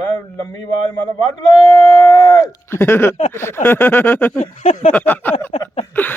ਐਂ ਲੰਮੀ ਆਵਾਜ਼ ਮਾਤਾ ਵੱਢ ਲੈ!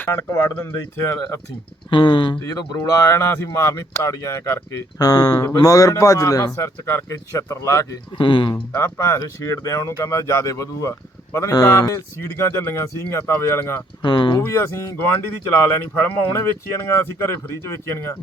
ਕਣਕ ਵੱਢ ਦਿੰਦੇ ਇੱਥੇ ਹੱਥੀ। ਹੂੰ। ਤੇ ਜਦੋਂ ਬਰੋਲਾ ਆਇਆ ਨਾ ਅਸੀਂ ਮਾਰਨੀ ਤਾੜੀਆਂ ਐਂ ਕਰਕੇ। ਹਾਂ ਤੇ ਮਗਰ ਭੱਜ ਮਾਰਨਾ ਲੈਣਾ। ਸਿਰ ਚ ਕਰਕੇ ਛੱਤਰ ਲਾ ਕੇ। ਹੂੰ। ਕਹਿੰਦਾ ਭੈਣ ਚੋ ਛੇੜਦੇ ਆ ਉਹਨੂੰ ਕਹਿੰਦਾ ਜਿਆਦੇ ਵਧੂਗਾ। ਪਤਾ ਨਹੀਂ ਕਾਹਨੇ ਸੀੜੀਆਂ ਚੱਲੀਆਂ ਸੀਗੀਆਂ ਤਵੇ ਵਾਲੀਆਂ। ਉਹ ਵੀ ਅਸੀਂ ਗਵਾਂਢੀ ਦੀ ਚਲਾ ਲੈਣੀ ਫਿਲਮ ਉਹਨੇ ਵੇਖੀ ਜਾਣੀਆਂ ਅਸੀਂ ਘਰੇ ਫ੍ਰੀ ਚ ਵੇਖੀ ਜਾਣੀਆਂ।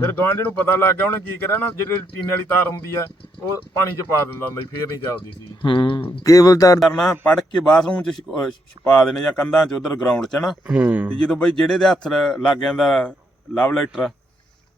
ਫਿਰ ਗਵਾਂਢੀ ਨੂੰ ਪਤਾ ਲੱਗ ਗਿਆ ਉਹਨੇ ਕੀ ਕਰਿਆ ਨਾ ਜਿਹੜੀ ਟੀਨੇ ਵਾਲੀ ਤਾਰ ਹੁੰਦੀ ਆ ਉਹ ਪਾਣੀ ਚ ਪਾ ਦਿੰਦਾ ਹੁੰਦਾ ਸੀ ਫੇਰ ਨਹੀਂ ਚੱਲਦੀ ਸੀ। ਹੂੰ ਕੇਬਲ ਤਾਰ ਕਰਨਾ ਪੜ ਕੇ ਬਾਥਰੂਮ ਚ ਛਪਾ ਦੇਣੇ ਜਾਂ ਕੰਧਾਂ ਚ ਉਧਰ ਗਰਾਊਂਡ ਚ ਨਾ। ਤੇ ਜਦੋਂ ਬਈ ਜਿਹੜੇ ਦੇ ਹੱਥ ਲੱਗ ਜਾਂਦਾ ਲਵ ਲੈਟਰ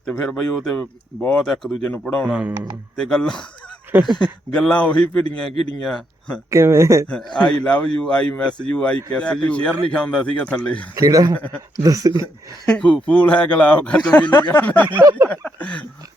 ਤੇ ਫਿਰ ਬਈ ਉਹ ਤੇ ਬਹੁਤ ਇੱਕ ਦੂਜੇ ਨੂੰ ਪੜਾਉਣਾ ਤੇ ਗੱਲਾਂ ਗੱਲਾਂ ਉਹੀ ਭਿੜੀਆਂ ਘਿੜੀਆਂ। ਕਿਵੇਂ? I love you I miss you I kiss you share ਲਿਖਿਆ ਹੁੰਦਾ ਸੀਗਾ ਥੱਲੇ। ਕਿਹੜਾ? ਦੱਸ। ਫੂ ਫੂਲ ਹੈ ਗੁਲਾਬ ਖਤਮ ਵੀ ਲਿਖਿਆ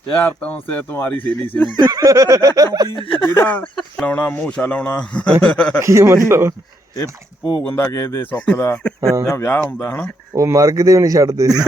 ਯਾਰ ਤੋਂ ਸੇ ਤੁਹਾਡੀ ਸੇਲੀ ਸੇ। ਕਿਉਂਕਿ ਜਿਹੜਾ ਲਾਉਣਾ ਮੂਛਾ ਲਾਉਣਾ। ਕੀ ਮਤਲਬ? ਇਹ ਭੋਗ ਹੁੰਦਾ ਕਿਸੇ ਦੇ ਸੁੱਖ ਦਾ ਜਾਂ ਵਿਆਹ ਹੁੰਦਾ ਹਨਾ। ਉਹ ਮਰਗ ਦੇ ਵੀ ਨਹੀਂ ਛੱਡਦੇ ਸੀ।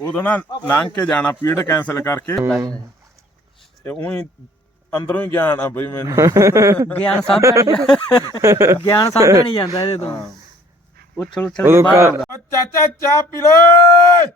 ਉਦੋਂ ਨਾ ਲੰਘ ਕੇ ਜਾਣਾ ਪੀੜ ਕੈਨਸਲ ਕਰਕੇ। ਤੇ ਉਹੀ ਅੰਦਰੋਂ ਹੀ ਗਿਆਨ ਆ ਬਈ ਮੈਨੂੰ। ਗਿਆਨ ਸਾਂਭਿਆ ਨਹੀਂ ਗਿਆਨ ਸਾਂਭਿਆ ਨਹੀਂ ਜਾਂਦਾ ਇਹਦੇ ਤੋਂ। ਉਛਲ ਉਛਲ ਕੇ ਬਾਹਰ ਆਉਂਦਾ। ਚਾਚਾ ਚਾਹ ਪੀ ਲੈ।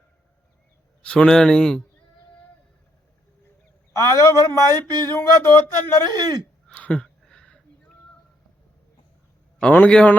ਸੁਣਿਆ ਨਹੀਂ। ਆ ਜਾਓ ਫਿਰ ਮਾਈ ਪੀ ਜੂੰਗਾ ਦੋ ਤਿੰਨ ਨਰੀ ਆਉਣਗੇ ਹੁਣ?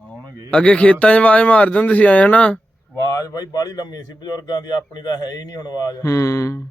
ਆਉਣਗੇ। ਅੱਗੇ ਖੇਤਾਂ 'ਚ ਆਵਾਜ਼ ਮਾਰਦੇ ਹੁੰਦੇ ਸੀ ਆਏ ਹਨਾ? ਆਵਾਜ਼ ਬਾਈ ਬਾੜੀ ਲੰਮੀ ਸੀ ਬਜ਼ੁਰਗਾਂ ਦੀ ਆਪਣੀ ਤਾਂ ਹੈ ਹੀ ਨਹੀਂ ਹੁਣ ਆਵਾਜ਼। ਹੂੰ।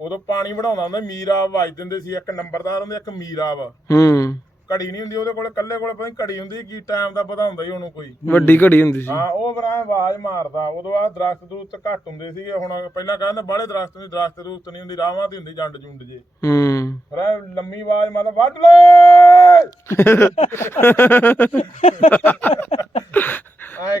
ਉਦੋਂ ਪਾਣੀ ਵੜਾਉਂਦਾ ਹੁੰਦਾ ਮੀਰਾ ਵਾਜ ਦਿੰਦੇ ਸੀ ਇੱਕ ਨੰਬਰਦਾਰ ਹੁੰਦਾ ਇੱਕ ਮੀਰਾ ਵਾ ਹੂੰ। ਘੜੀ ਨਹੀਂ ਹੁੰਦੀ ਉਹਦੇ ਕੋਲੇ ਕੱਲੇ ਕੋਲੇ ਪਤਾ ਨੀ ਘੜੀ ਹੁੰਦੀ ਕੀ ਟਾਈਮ ਦਾ ਪਤਾ ਹੁੰਦਾ ਹੀ ਉਹਨੂੰ ਕੋਈ। ਵੱਡੀ ਘੜੀ ਹੁੰਦੀ ਸੀ। ਹਾਂ ਉਹ ਬਰਾ ਆਵਾਜ਼ ਮਾਰਦਾ ਉਦੋਂ ਆ ਦਰਖਤ ਦਰੁਖਤ ਘੱਟ ਹੁੰਦੇ ਸੀਗੇ ਹੁਣ ਪਹਿਲਾਂ ਕਹਿੰਦੇ ਬਾਹਲੇ ਦਰਖਤ ਨਹੀਂ ਦਰਖਤ ਦਰੁਖਤ ਨਹੀਂ ਹੁੰਦੀ ਰਾਵਾਂ ਤੇ ਹੁੰਦੀ ਜੰਡ ਜੁੰਡ ਜੇ। ਹੂੰ। ਐਂ ਲੰਮੀ ਆਵਾਜ਼ ਮਾਰਦਾ ਵੱਢ ਲੈ! ਆਏ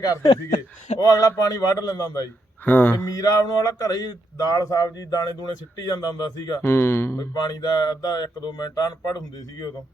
ਕਰਦੇ ਸੀਗੇ ਉਹ ਅਗਲਾ ਪਾਣੀ ਵੱਢ ਲੈਂਦਾ ਹੁੰਦਾ ਸੀ ਤੇ ਹਾਂ ਮੀਰਾ ਉਹਨੂੰ ਵਾਲਾ ਘਰੇ ਹੀ ਦਾਲ ਸਬਜ਼ੀ ਦਾਣੇ ਦੂਣੇ ਸਿੱਟੀ ਜਾਂਦਾ ਹੁੰਦਾ ਸੀਗਾ। ਹੂੰ। ਪਾਣੀ ਦਾ ਅੱਧਾ 1-2 ਮਿੰਟ ਅਨਪੜ੍ਹ ਹੁੰਦੇ ਸੀਗੇ ਉਦੋਂ।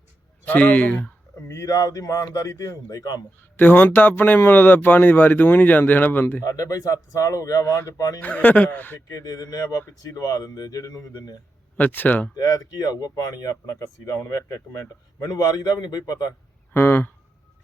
ਸਾਰਾ ਠੀਕ ਉਦੋਂ ਮੀਰਾ ਆਪਦੀ ਇਮਾਨਦਾਰੀ ਤੇ ਹੁੰਦਾ ਹੀ ਕੰਮ। ਤੇ ਹੁਣ ਤਾਂ ਆਪਣੇ ਮਤਲਬ ਦਾ ਪਾਣੀ ਦੀ ਵਾਰੀ ਤੂੰ ਹੀ ਨਹੀਂ ਜਾਂਦੇ ਹਨਾ ਬੰਦੇ। ਸਾਡੇ ਬਈ 7 ਸਾਲ ਹੋ ਗਿਆ ਵਾਂ ਚ ਪਾਣੀ ਨਹੀਂ ਠੇਕੇ ਦੇ ਦਿੰਨੇ ਆ ਬਾ ਪਿੱਛੇ ਲਵਾ ਦਿੰਦੇ ਜਿਹੜੇ ਨੂੰ ਵੀ ਦਿੰਨੇ ਆ। ਅੱਛਾ। ਤੇ ਐਤ ਕੀ ਆਊਗਾ ਪਾਣੀ ਆਪਣਾ ਕੱਸੀ ਦਾ ਹੁਣ ਮੈਂ ਇੱਕ ਇੱਕ ਮਿੰਟ। ਮੈਨੂੰ ਵਾਰੀ ਦਾ ਵੀ ਨਹੀਂ ਬਈ ਪਤਾ। ਹਾਂ।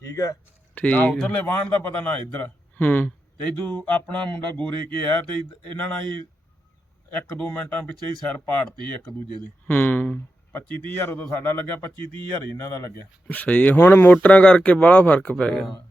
ਠੀਕ ਹੈ? ਨਾ ਠੀਕ ਉਧਰਲੇ ਵਾਹਣ ਦਾ ਪਤਾ ਨਾ ਇੱਧਰ। ਹੂੰ। ਤੇ ਇਦੂ ਆਪਣਾ ਮੁੰਡਾ ਗੋਰੇ ਕੇ ਆ ਤੇ ਇਹਨਾਂ ਨਾਲ ਹੀ ਇੱਕ ਦੋ ਮਿੰਟਾਂ ਪਿੱਛੇ ਹੀ ਸਿਰ ਪਾੜਤੀ ਇੱਕ ਦੂਜੇ ਦੇ। ਹੂੰ। 25 30 ਹਜ਼ਾਰ ਉਦੋਂ ਸਾਡਾ ਲੱਗਿਆ 25 30 ਹਜ਼ਾਰ ਇਹਨਾਂ ਦਾ ਲੱਗਿਆ। ਸਹੀ। ਹੁਣ ਮੋਟਰਾਂ ਕਰਕੇ ਬੜਾ ਫ਼ਰਕ ਪੈ ਗਿਆ।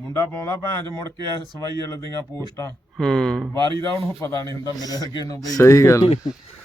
ਮੁੰਡਾ ਪਾਉਂਦਾ ਚ ਮੁੜ ਕੇ ਸਵਾਈ ਵਾਲੇ ਦੀਆਂ ਪੋਸਟਾਂ। ਹੂੰ। ਵਾਰੀ ਦਾ ਉਹਨੂੰ ਪਤਾ ਨਹੀਂ ਹੁੰਦਾ ਮੇਰੇ ਅੱਗੇ ਨੂੰ ਬਈ ਸਹੀ ਗੱਲ।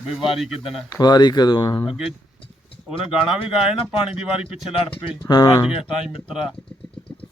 ਬਈ ਵਾਰੀ ਕਿਦਣ ਵਾਰੀ ਕਦੋਂ ਆ ਅੱਗੇ ਉਹਨੇ ਗਾਣਾ ਵੀ ਗਾਇਆ ਨਾ ਪਾਣੀ ਦੀ ਵਾਰੀ ਪਿੱਛੇ ਲੜ ਪਏ। ਅੱਜ ਗਿਆ ਟਾਈਮ ਮਿੱਤਰਾ।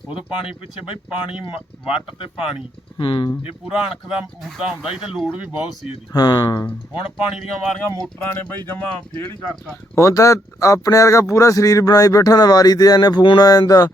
ਉਦੋਂ ਪਾਣੀ ਪਿੱਛੇ ਬਈ ਪਾਣੀ ਮ- ਵੱਟ ਤੇ ਪਾਣੀ। ਹੂੰ। ਇਹ ਪੂਰਾ ਅਣਖ ਦਾ ਮੁੱਦਾ ਹੁੰਦਾ ਸੀ ਤੇ ਲੋਡ ਵੀ ਬਹੁਤ ਸੀ ਇਹਦੀ। ਹਾਂ। ਹੁਣ ਪਾਣੀ ਦੀਆਂ ਵਾਰੀਆਂ ਮੋਟਰਾਂ ਨੇ ਬਈ ਜਮਾ ਫੇਲ ਹੀ ਕਰਤਾ। ਹੁਣ ਤਾਂ ਆਪਣੇ ਵਰਗਾ ਪੂਰਾ ਸਰੀਰ ਬਣਾਈ ਬੈਠਾ ਨਾ ਵਾਰੀ ਤੇ ਐਨੇ ਫੋਨ ਆ ਜਾਂਦਾ।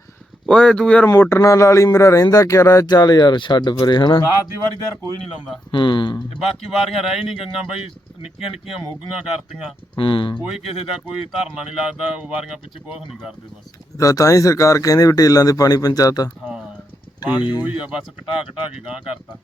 ਓਏ ਤੂੰ ਯਾਰ ਮੋਟਰ ਨਾਲ ਲਾ ਲਈ ਮੇਰਾ ਰਹਿੰਦਾ ਕਿਹੜਾ ਚੱਲ ਯਾਰ ਛੱਡ ਪਰੇ ਹਨਾ? ਰਾਤ ਦੀ ਵਾਰੀ ਤਾਂ ਯਾਰ ਕੋਈ ਨਹੀਂ ਲਾਉਂਦਾ। ਹੂੰ। ਤੇ ਬਾਕੀ ਵਾਰੀਆਂ ਰਹਿ ਹੀ ਨਹੀਂ ਗਈਆਂ ਬਈ ਨਿੱਕੀਆਂ ਨਿੱਕੀਆਂ ਮੋਗੀਆਂ ਕਰਤੀਆਂ। ਹੂੰ। ਕੋਈ ਕਿਸੇ ਦਾ ਕੋਈ ਧਰਨਾ ਨਹੀਂ ਲੱਗਦਾ ਉਹ ਵਾਰੀਆਂ ਪਿੱਛੇ ਕੁਝ ਨਹੀਂ ਕਰਦੇ ਬਸ। ਤਾਂ ਤਾਂ ਹੀ ਸਰਕਾਰ ਕਹਿੰਦੀ ਵੀ ਟੇਲਾਂ ਦੇ ਪਾਣੀ ਪਹੁੰਚਾਤਾ ਹਾਂ ਪਾਣੀ ਉਹੀ ਆ ਬਸ ਘਟਾ ਘਟਾ ਕੇ ਗਾਂ ਕਰਤਾ।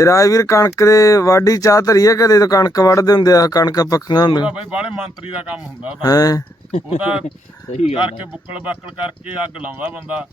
ਤੇ ਰਾਜਵੀਰ ਕਣਕ ਦੇ ਵਾਢੀ ਚਾਹ ਧਰੀ ਆ ਕਦੇ ਤਾਂ ਕਣਕ ਵੱਢਦੇ ਹੁੰਦੇ ਆ ਕਣਕਾਂ ਪੱਕੀਆਂ ਹੁੰਦੀਆਂ। ਬਈ ਬਾਲੇ ਮੰਤਰੀ ਦਾ ਕੰਮ ਹੁੰਦਾ ਉਹਦਾ। ਹੈ? ਉਹਦਾ ਸਹੀ ਗੱਲ ਕਰਕੇ ਬੁੱਕਲ ਬਾਕਲ ਕਰਕੇ ਅੱਗ ਲਾਉਂਦਾ ਬੰਦਾ।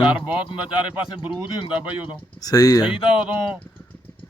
ਡਰ ਬਹੁਤ ਹੁੰਦਾ ਚਾਰੇ ਪਾਸੇ ਬਰੂਦ ਹੀ ਹੁੰਦਾ ਬਈ ਉਦੋਂ। ਸਹੀ ਹੈ ਕਈ ਤਾਂ ਉਦੋਂ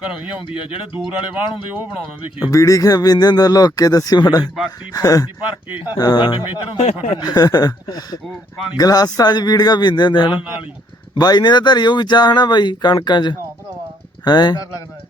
ਘਰੋਂ ਹੀ ਆਉਂਦੀ ਆ ਜਿਹੜੇ ਦੂਰ ਵਾਲੇ ਵਾਹਣ ਹੁੰਦੇ ਉਹ ਬਣਾਉਂਦੇ ਦੇਖੀ ਬੀੜੀ ਖੇ ਪੀਂਦੇ ਹੁੰਦੇ ਲੋਕ ਕੇ ਦੱਸੀ ਮੜਾ। ਬਾਟੀ ਪਾਣੀ ਭਰ ਕੇ ਸਾਡੇ ਮੇਜਰ ਹੁੰਦੀ ਫਟੰਡੀ ਉਹ ਪਾਣੀ ਗਲਾਸਾਂ 'ਚ ਬੀੜੀਆਂ ਪੀਂਦੇ ਹੁੰਦੇ ਹਨ। ਬਾਈ ਨੇ ਤਾਂ ਧਰੀ ਹੋਊਗੀ ਚਾਹ ਹਨਾ ਬਾਈ ਕਣਕਾਂ 'ਚ? ਹੈ? ਲੱਗਦਾ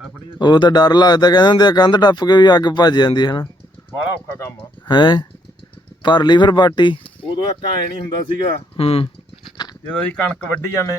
ਆਪਣੀ ਉਹ ਤਾਂ ਡਰ ਲੱਗਦਾ ਕਹਿੰਦੇ ਹੁੰਦੇ ਆ ਕੰਧ ਟੱਪ ਕੇ ਵੀ ਅੱਗ ਭੱਜ ਜਾਂਦੀ ਹੈ ਨਾ। ਬੜਾ ਔਖਾ ਕੰਮ ਆ। ਹੈ? ਭਰ ਲਈ ਫਿਰ ਬਾਟੀ। ਉਦੋਂ ਇੱਕ ਐ ਨਹੀਂ ਹੁੰਦਾ ਸੀਗਾ। ਹੂੰ। ਜਦੋਂ ਅਸੀਂ ਕਣਕ ਵੱਢੀ ਜਾਂਦੇ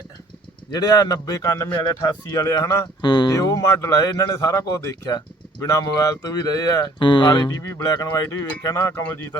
ਜਿਹੜੇ ਆ 90 91 ਵਾਲੇ 88 ਵਾਲੇ ਆ ਹਨਾ। ਇਹ ਉਹ ਮਾਡਲ ਆ ਇਹਨਾਂ ਨੇ ਸਾਰਾ ਕੁਝ ਦੇਖਿਆ। ਬਿਨਾ ਮੋਬਾਈਲ ਤੋਂ ਵੀ ਰਹੇ ਆ। ਕਾਲੀ ਟੀਵੀ ਬਲੈਕ ਐਂਡ ਵਾਈਟ ਵੀ ਵੇਖਿਆ ਨਾ ਕਮਲਜੀਤ?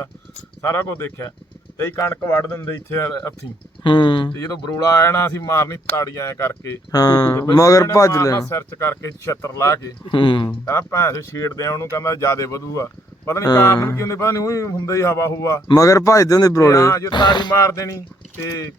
ਸਾਰਾ ਕੁਝ ਦੇਖਿਆ। ਤੇ ਕਣਕ ਵੱਢ ਦਿੰਦੇ ਇੱਥੇ ਹੱਥੀਂ। ਹੂੰ। ਤੇ ਜਦੋਂ ਬਰੋਲਾ ਆਇਆ ਨਾ ਅਸੀਂ ਮਾਰਨੀ ਤਾੜੀਆਂ ਐ ਕਰਕੇ। ਹਾਂ ਤੇ ਮਗਰ ਭੱਜ ਲੈਣਾ ਸਿਰ ਚ ਕਰਕੇ ਛੱਤਰ ਲਾ ਕੇ। ਹੂੰ। ਕਹਿੰਦਾ ਭੈਣ ਛੇੜਦੇ ਆ ਉਹਨੂੰ ਕਹਿੰਦਾ ਜਿਆਦੇ ਵਧੂਗਾ। ਪਤਾ ਨਹੀਂ ਕਾਰਨ ਕੀ ਹੁੰਦੇ ਪਤਾ ਨਹੀਂ ਉਹੀ ਹੁੰਦਾ ਹੀ ਹਵਾ ਹੁਵਾ ਮਗਰ ਭੱਜਦੇ ਹੁੰਦੇ ਬਰੋਲੇ। ਹਾਂ ਜੇ ਤਾੜੀ ਮਾਰ ਦੇਣੀ ਤੇ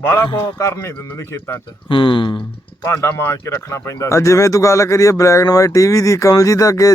ਬਾਹਲਾ ਕੋ ਕਰ ਨਹੀਂ ਦਿੰਦੇ ਨੇ ਖੇਤਾਂ 'ਚ। ਹੂੰ। ਭਾਂਡਾ ਮਾਂਜ ਕੇ ਰੱਖਣਾ ਪੈਂਦਾ ਆ ਸੀ ਜਿਵੇਂ ਤੂੰ ਗੱਲ ਕਰੀਏ ਬਲੈਕ ਐਂਡ ਵਾਈਟ ਟੀਵੀ ਦੀ ਕਮਲ ਜੀ ਤਾਂ ਅੱਗੇ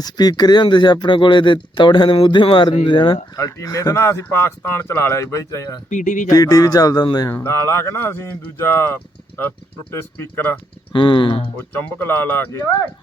ਸਪੀਕਰ ਹੀ ਹੁੰਦੇ ਸੀ ਆਪਣੇ ਕੋਲੇ ਤੇ ਤੌੜਿਆਂ ਦੇ ਮੂਧੇ ਮਾਰ ਦਿੰਦੇ ਸੀ ਹਨਾ? ਅਲਟੀਨੇ ਤੇ ਨਾ ਅਸੀਂ ਪਾਕਿਸਤਾਨ ਚਲਾ ਲਿਆ ਸੀ ਬਈ ਚਾਹੇ ਪੀਟੀ ਵੀ ਪੀਟੀ ਵੀ ਚੱਲਦਾ ਹੁੰਦੇ ਹਾਂ। ਨਾਲ ਆ ਕੇ ਨਾ ਅਸੀਂ ਦੂਜਾ ਟੁੱਟੇ ਸਪੀਕਰ ਹੂੰ। ਉਹ ਚੰਬਕ ਲਾ ਲਾ ਕੇ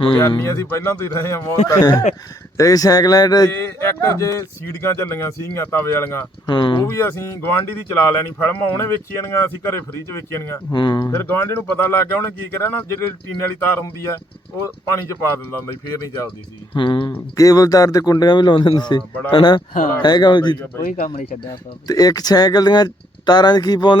ਗਿਆਨੀ ਅਸੀਂ ਪਹਿਲਾਂ ਤੋਂ ਹੀ ਰਹੇ ਆ ਬਹੁਤ। ਤੱਕ ਇਹ ਸਾਈਕਲਾਂ ਤੇ ਤੇ ਇੱਕ ਜੇ ਸੀੜੀਆਂ ਚੱਲੀਆਂ ਸੀਗੀਆਂ ਤਵੇ ਵਾਲੀਆਂ ਉਹ ਵੀ ਅਸੀਂ ਗਵਾਂਢੀ ਦੀ ਚਲਾ ਲੈਣੀ ਫਿਲਮ ਉਹਨੇ ਵੇਖੀ ਜਾਣੀਆਂ ਅਸੀਂ ਘਰੇ ਫ੍ਰੀ ਚ ਵੇਖੀ ਜਾਣੀਆਂ ਹੂੰ। ਫਿਰ ਗਵਾਂਢੀ ਨੂੰ ਪਤਾ ਲੱਗ ਗਿਆ ਉਹਨੇ ਕੀ ਕਰਿਆ ਨਾ ਜਿਹੜੀ ਟੀਨੇ ਵਾਲੀ ਤਾਰ ਹੁੰਦੀ ਆ ਉਹ ਪਾਣੀ ਚ ਪਾ ਦਿੰਦਾ ਹੁੰਦਾ ਸੀ ਫੇਰ ਨਹੀਂ ਚੱਲਦੀ ਸੀ। ਹੂੰ। ਕੇਬਲ ਤਾਰ ਤੇ ਕੁੰਡੀਆਂ ਵੀ ਲਾਉਂਦੇ ਹੁੰਦੇ ਸੀ ਬੜਾ ਹਨਾ? ਹੈ ਕੰਮ ਜੀ ਕੋਈ ਕੰਮ ਨਹੀਂ ਛੱਡਿਆ ਆਪਾਂ। ਤੇ ਇੱਕ ਸਾਈਕਲ ਦੀਆਂ ਤਾਰਾਂ 'ਚ ਕੀ ਪਾਉਂਦੇ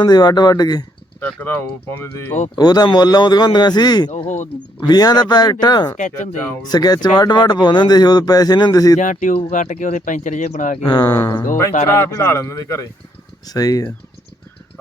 ਹੁੰਦੇ ਵੱਡ ਵੱਡ ਕੇ? ਦਾ ਉਹ ਪਾਉਂਦੇ ਉਹ ਉਹ ਤਾਂ ਮੁੱਲ ਆਉਂਦੀਆਂ ਹੁੰਦੀਆਂ ਸੀ। ਉਹ 20 ਦਾ ਪੈਕਟ। ਸਕੈਚ ਹੁੰਦੇ ਸੀ। ਸਕੈਚ ਵੱਡ ਵੱਡ ਪਾਉਂਦੇ ਹੁੰਦੇ ਸੀ ਉਦੋਂ ਪੈਸੇ ਨਹੀਂ ਹੁੰਦੇ ਸੀ। ਜਾਂ ਟਿਊਬ ਕੱਟ ਕੇ ਉਹਦੇ ਪੈਂਚਰ ਜੇ ਬਣਾ ਕੇ ਹਾਂ। ਉਹ ਪੈਂਚਰ ਤਾਰਾਂ ਆਪ ਹੀ ਲਾ ਲੈਂਦੇ ਸੀ ਘਰੇ। ਸਹੀ ਆ।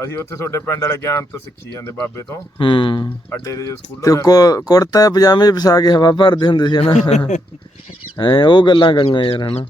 ਅਸੀਂ ਉੱਥੇ ਤੁਹਾਡੇ ਪਿੰਡ ਵਾਲੇ ਗਿਆਨ ਤੋਂ ਸਿੱਖੀ ਜਾਂਦੇ ਬਾਬੇ ਤੋਂ। ਹੂੰ। ਅੱਡੇ ਦੇ ਜੋ ਤੇ ਸਕੂਲੋਂ ਕੁ- ਕੁੜਤਾ ਪਜਾਮੇ 'ਚ ਫਸਾ ਕੇ ਹਵਾ ਭਰਦੇ ਹੁੰਦੇ ਸੀ ਹਨਾ। ਐ ਉਹ ਗੱਲਾਂ ਗੰਗਾ ਯਾਰ ਹਨਾ।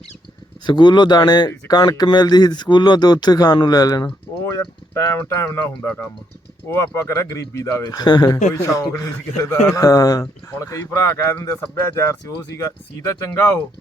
ਸਕੂਲੋਂ ਦਾਣੇ ਕਣਕ ਮਿਲਦੀ ਸੀ ਸਕੂਲੋਂ ਤੇ ਉੱਥੇ ਖਾਣ ਨੂੰ ਲੈ ਲੈਣਾ। ਉਹ ਯਾਰ ਟਾਈਮ ਟਾਈਮ ਨਾ ਹੁੰਦਾ ਕੰਮ। ਉਹ ਆਪਾਂ ਕਰਿਆ ਗਰੀਬੀ ਦਾ ਵਿੱਚ। ਕੋਈ ਸ਼ੌਂਕ ਨਹੀਂ ਸੀ ਕਿਸੇ ਦਾ ਹਨਾ? ਹਾਂ। ਹੁਣ ਕਈ ਭਰਾ ਕਹਿ ਦਿੰਦੇ ਸੱਭਿਆਚਾਰ ਸੀ ਉਹ ਸੀਗਾ। ਸੀ ਤਾਂ ਚੰਗਾ ਉਹ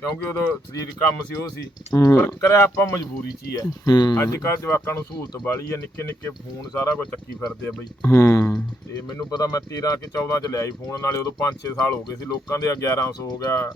ਕਿਉਂਕਿ ਉਦੋਂ ਸਰੀਰ ਕੰਮ ਸੀ ਉਹ ਸੀ। ਹੂੰ। ਪਰ ਕਰਿਆ ਆਪਾਂ ਮਜਬੂਰੀ 'ਚ ਹੀ ਹੈ ਹੂੰ। ਅੱਜ ਕੱਲ ਜਵਾਕਾਂ ਨੂੰ ਸਹੂਲਤ ਵਾਲੀ ਹੈ ਨਿੱਕੇ ਨਿੱਕੇ ਫੋਨ ਸਾਰਾ ਕੁਝ ਚੱਕੀ ਫਿਰਦੇ ਆ ਬਈ। ਹੂੰ। ਤੇ ਮੈਨੂੰ ਪਤਾ ਮੈਂ 13 ਕਿ 14 ਚ ਲਿਆ ਸੀ ਫੋਨ ਨਾਲੇ ਉਦੋਂ 5-6 ਸਾਲ ਹੋ ਗਏ ਸੀ। ਲੋਕਾਂ ਦੇ 1100 ਹੋ ਗਿਆ।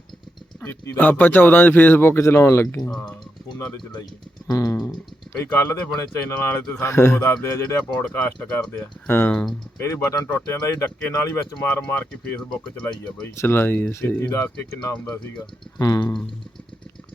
33 ਦਾ ਆਪਾਂ 14 ਚ ਫੇਸਬੁੱਕ ਚਲਾਉਣ ਲੱਗੇ। ਹਾਂ ਫੋਨਾਂ ਤੇ ਚਲਾਈਏ ਹੂੰ। ਕਈ ਕੱਲ ਦੇ ਬਣੇ ਚੈਨਲ ਵਾਲੇ ਤੇ ਸਾਨੂੰ ਉਹ ਦੱਸਦੇ ਆ ਜਿਹੜੇ ਆ ਪੋਡਕਾਸਟ ਕਰਦੇ ਆ। ਹਾਂ। ਕਈ ਬਟਨ ਟੁੱਟ ਜਾਂਦਾ ਇਹ ਡੱਕੇ ਨਾਲ ਹੀ ਵਿੱਚ ਮਾਰ ਮਾਰ ਕੇ ਫੇਸਬੁੱਕ ਚਲਾਈ ਆ ਬਈ। ਚਲਾਈਏ ਸਹੀ ਛੇਤੀ ਦੱਸ ਕੇ ਕਿੰਨਾ ਹੁੰਦਾ ਸੀਗਾ। ਹੂੰ।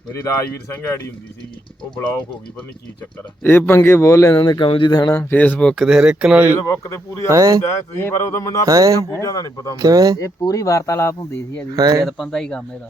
ਮੇਰੀ ਰਾਜਵੀਰ ਸਿੰਘ ਆਈਡੀ ਹੁੰਦੀ ਸੀਗੀ। ਉਹ ਬਲੌਕ ਹੋ ਗਈ ਪਤਾ ਨਹੀਂ ਕੀ ਚੱਕਰ ਆ। ਇਹ ਪੰਗੇ ਬਹੁਤ ਲੈਂਦੇ ਨੇ ਕੰਮ ਜੀ ਹਨਾ? ਫੇਸਬੁੱਕ ਤੇ ਹਰ ਇੱਕ ਨਾਲ। ਫੇਸਬੁੱਕ ਤੇ ਪੂਰੀ ਆਪਣੀ ਜਾਇ ਸੀ ਪਰ ਉਦੋਂ ਮੈਨੂੰ ਆਪਣੀਆਂ ਪੂਜਾਂ ਦਾ ਨਹੀਂ ਪਤਾ ਹੁੰਦਾ ਕਿਵੇਂ? ਇਹ ਪੂਰੀ ਵਾਰਤਾਲਾਪ ਹੁੰਦੀ ਸੀ ਇਹਦੀ ਜਦ ਪੰਦਾ ਹੀ ਕੰਮ ਇਹਦਾ।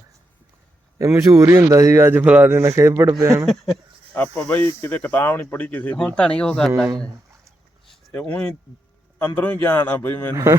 ਇਹ ਮਸ਼ਹੂਰ ਹੀ ਹੁੰਦਾ ਸੀ ਅੱਜ ਫਲਾ ਦੇਣਾ ਖੇਪੜ ਪਿਆ ਹਨਾ ਆਪਾਂ ਬਈ ਕਿਤੇ ਕਿਤਾਬ ਨਹੀਂ ਪੜ੍ਹੀ ਕਿਸੇ ਦੀ। ਹੁਣ ਤਾਂ ਨਹੀਂ ਉਹ ਕਰਦਾ ਗਿਆ ਤੇ ਉਹੀ ਅੰਦਰੋਂ ਹੀ ਗਿਆਨ ਆ ਬਈ ਮੈਨੂੰ।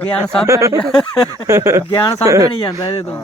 ਗਿਆਨ ਸਾਂਭਿਆ ਨਹੀਂ ਗਿਆਨ ਸਾਂਭਿਆ ਨਹੀਂ ਜਾਂਦਾ ਇਹਦੇ ਤੋਂ।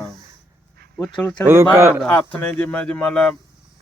ਉਛਲ ਉਛਲ ਕੇ ਬਾਹਰ ਆਉਂਦਾ। ਹੱਥ ਨੇ ਜੇ ਮੈਂ ਜੇ ਮੰਨ ਲਾ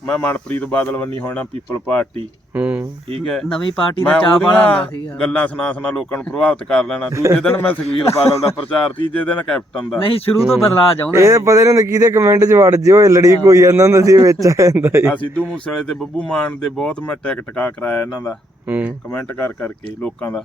ਮੈਂ ਮਨਪ੍ਰੀਤ ਬਾਦਲ ਵੰਨੀ ਹੋਣਾ ਪੀਪਲ ਪਾਰਟੀ। ਹੂੰ। ਠੀਕ ਹੈ। ਨਵੀਂ ਪਾਰਟੀ ਦਾ ਚਾਹ ਵਾਲਾ ਹੁੰਦਾ ਸੀਗਾ। ਗੱਲਾਂ ਸੁਣਾ ਸੁਣਾ ਲੋਕਾਂ ਨੂੰ ਪ੍ਰਭਾਵਿਤ ਕਰ ਲੈਣਾ। ਦੂਜੇ ਦਿਨ ਮੈਂ ਸੁਖਵੀਰ ਬਾਦਲ ਦਾ ਪ੍ਰਚਾਰ ਤੀਜੇ ਦਿਨ ਕੈਪਟਨ ਦਾ। ਨਹੀਂ ਸ਼ੁਰੂ ਤੋਂ ਬਦਲਾ ਚਾਹੁੰਦਾ ਇਹ ਪਤਾ ਨਹੀਂ ਹੁੰਦਾ ਕਿਹਦੇ ਕਮੈਂਟ 'ਚ ਵੜ ਜਿਓ ਇਹ ਲੜੀ ਕੋਈ ਜਾਂਦਾ ਹੁੰਦਾ ਸੀ ਵਿੱਚ ਆ ਜਾਂਦਾ ਸੀ। ਆ ਸਿੱਧੂ ਮੂਸੇਵਾਲੇ ਤੇ ਬੱਬੂ ਮਾਨ ਦੇ ਬਹੁਤ ਮੈਂ ਟੈਕ ਟਕਾ ਕਰਾਇਆ ਇਹਨਾਂ ਦਾ। ਹੂੰ। ਕਮੈਂਟ ਕਰ ਕਰਕੇ ਲੋਕਾਂ ਦਾ।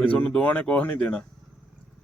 ਵੀ ਤੁਹਾਨੂੰ ਦੋਵਾਂ ਨੇ ਕੁਝ ਨਹੀਂ ਦੇਣਾ।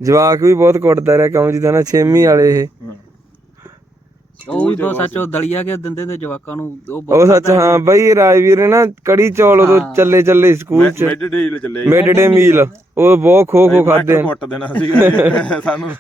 ਜਵਾਕ ਵੀ ਬਹੁਤ ਕੁੱਟਦਾ ਰਿਹਾ ਕੰਮ ਜੀ ਦਾ ਨਾ ਛੇਵੀਂ ਵਾਲੇ ਇਹ। ਉਹ ਵੀ ਬਹੁਤ ਸੱਚ ਉਹ ਦਲੀਆ ਕੇ ਦਿੰਦੇ ਨੇ ਜਵਾਕਾਂ ਨੂੰ ਉਹ ਬਹੁਤ ਸੱਚ ਹਾਂ ਬਈ ਰਾਜਵੀਰ ਨੇ ਨਾ ਕੜੀ ਚੌਲ ਉਦੋਂ ਚੱਲੇ ਚੱਲੇ ਸਕੂਲ 'ਚ। ਮਿਡ ਡੇ ਚੱਲੇ। Mid day meal. ਉਹ ਬਹੁਤ ਖੋ ਖੋ ਖਾਦੇ ਕੁੱਟ ਦੇਣਾ ਸੀਗਾ ਸਾਨੂੰ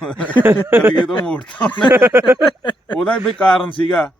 ਕਰੀਏ ਤੋਂ ਮੋੜਤਾ ਉਹਦਾ ਵੀ ਕਾਰਨ ਸੀਗਾ।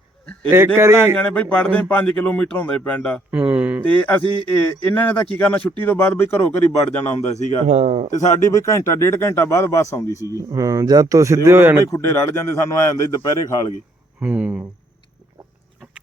ਜਿਹੜੇ ਪੜਾਈਆਂ ਨੇ ਬਈ ਪੜਦੇ 5 ਕਿਲੋਮੀਟਰ ਹੁੰਦਾ ਇਹ ਪਿੰਡ। ਹੂੰ। ਤੇ ਅਸੀਂ ਇਹ- ਇਹਨਾਂ ਨੇ ਤਾਂ ਕੀ ਕਰਨਾ ਛੁੱਟੀ ਤੋਂ ਬਾਅਦ ਬਈ ਘਰੋਂ ਘਰੀ ਵੜ ਜਾਣਾ ਹੁੰਦਾ ਸੀਗਾ। ਹਾਂ। ਤੇ ਸਾਡੀ ਬਈ ਘੰਟਾ ਡੇਢ ਘੰਟਾ ਬਾਅਦ ਬੱਸ ਆਉਂਦੀ ਸੀਗੀ। ਹਾਂ ਜਦ ਤੋਂ ਸਿੱਧੇ ਹੋ ਜਾਣੇ। ਬਈ ਖੁੱਡੇ ਰੜ ਜਾਂਦੇ ਸਾਨੂੰ ਆਇਆ ਹੁੰਦਾ ਸੀ ਦੁਪਹਿਰੇ ਖਾ ਲਗੇ ਹੂੰ।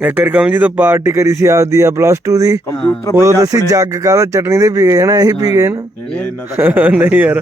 ਇੱਕ ਵਾਰ ਕੰਮ ਜੀ ਤੋਂ ਪਾਰਟੀ ਕਰੀ ਸੀ ਆਪਦੀ ਆ ਪਲੱਸ 2 ਦੀ। ਕੰਪਿਊਟਰ ਉਦੋਂ ਦੱਸੀ ਜੱਗ ਕਾਹਦਾ ਚਟਨੀ ਦੇ ਪੀ ਗਏ ਹਨਾ? ਇਹੀ ਪੀ ਗਏ ਨਾ ਨਹੀਂ ਯਾਰ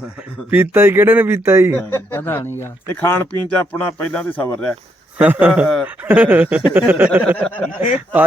ਪੀਤਾ ਹੀ ਕਿਹੜੇ ਨੇ ਪੀਤਾ ਹੀ? ਪਤਾ ਨਹੀਂਗਾ ਤੇ ਖਾਣ ਪੀਣ ਚ ਆਪਣਾ ਪਹਿਲਾਂ ਤੇ ਸਬਰ ਰਿਹਾ।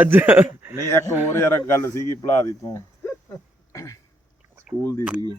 ਅੱਜ। ਨਹੀਂ ਇੱਕ ਹੋਰ ਯਾਰ ਗੱਲ ਸੀਗੀ ਭਲਾ ਦੀ ਤੂੰ। ਸਕੂਲ ਦੀ ਸੀਗੀ।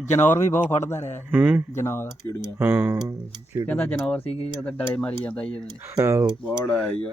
ਜਨੌਰ ਵੀ ਬਹੁਤ ਫੜਦਾ ਰਿਹਾ ਇਹ, ਹੂੰ। ਜਨੌਰ। ਕਿਹੜੀਆਂ? ਹਾਂ ਕਿਹੜੀ- ਕਹਿੰਦਾ ਜਨੌਰ ਸੀਗੀ ਉਹਦੇ ਡਲੇ ਮਾਰੀ ਜਾਂਦਾ ਸੀ ਉਹਦੇ ਆਹੋ। ਬੋੜ ਆਏਗਾ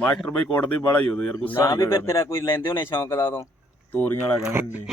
ਮਾਸਟਰ ਬਈ ਕੋਟਦੇ ਬੜਾ ਹੀ ਉਦੋਂ ਯਾਰ ਗੁੱਸਾ ਨਹੀਂ ਕਰਦਾ। ਤੇਰਾ ਕੋਈ ਲੈਂਦੇ ਹੋਣੇ ਸ਼ੌਂਕ ਦਾ ਉਦੋਂ। ਤੋਰੀਆਂ ਵਾਲਾ ਕਹਿੰਦੇ ਨੇ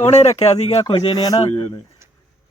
ਉਹਨੇ ਰੱਖਿਆ ਸੀਗਾ ਖੁਸ਼ੇ ਨੇ ਹਨਾ। ਦੂਜੇ ਨੇ।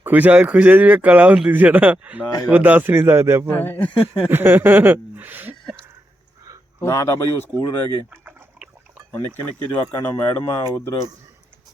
ਖੁਸ਼ਾ ਖੁਸ਼ੇ ਜੀ ਵੀ ਇੱਕ ਕਲਾ ਹੁੰਦੀ ਸੀ ਨਾ। ਨਾ ਉਹ ਦੱਸ ਨਹੀਂ ਸਕਦੇ ਆਪਾਂ। ਨਾ ਤਾਂ ਬਈ ਉਹ ਸਕੂਲ ਰਹਿ ਗਏ। ਹੁਣ ਨਿੱਕੇ ਨਿੱਕੇ ਜਵਾਕਾਂ ਨਾਲ ਮੈਡਮਾਂ ਉਧਰ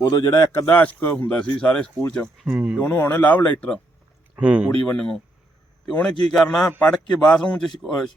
ਉਦੋਂ ਜਿਹੜਾ ਇੱਕ ਅੱਧਾ ਅਸ਼ਕ ਹੁੰਦਾ ਸੀ ਸਾਰੇ ਸਕੂਲ 'ਚ ਤੇ ਉਹਨੂੰ ਆਉਣੇ ਲਵ ਲੈਟਰ ਹੂੰ। ਕੁੜੀ ਵੰਨਿਓ। ਤੇ ਉਹਨੇ ਕੀ ਕਰਨਾ ਪੜ ਕੇ ਬਾਥਰੂਮ 'ਚ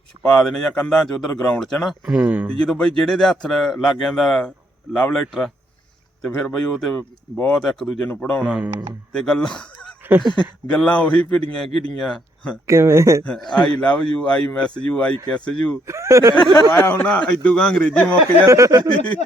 ਛਪਾ ਦੇਣੇ ਜਾਂ ਕੰਧਾਂ 'ਚ ਉਧਰ ਗਰਾਊਂਡ 'ਚ ਨਾ। ਤੇ ਜਦੋਂ ਬਈ ਜਿਹੜੇ ਦੇ ਹੱਥ ਲੱਗ ਜਾਂਦਾ ਲਵ ਲੈਟਰ ਤੇ ਫਿਰ ਬਈ ਉਹ ਤੇ ਬਹੁਤ ਇੱਕ ਦੂਜੇ ਨੂੰ ਪੜਾਉਣਾ ਤੇ ਗੱਲਾਂ ਗੱਲਾਂ ਉਹੀ ਭਿੜੀਆਂ ਘਿੜੀਆਂ। ਕਿਵੇਂ? I love you I miss you I kiss you ਜਦ ਆਇਆ ਹੁਣਾ ਇਦੂਗਾ ਅੰਗਰੇਜ਼ੀ ਮੁੱਕ ਜਾਂਦੀ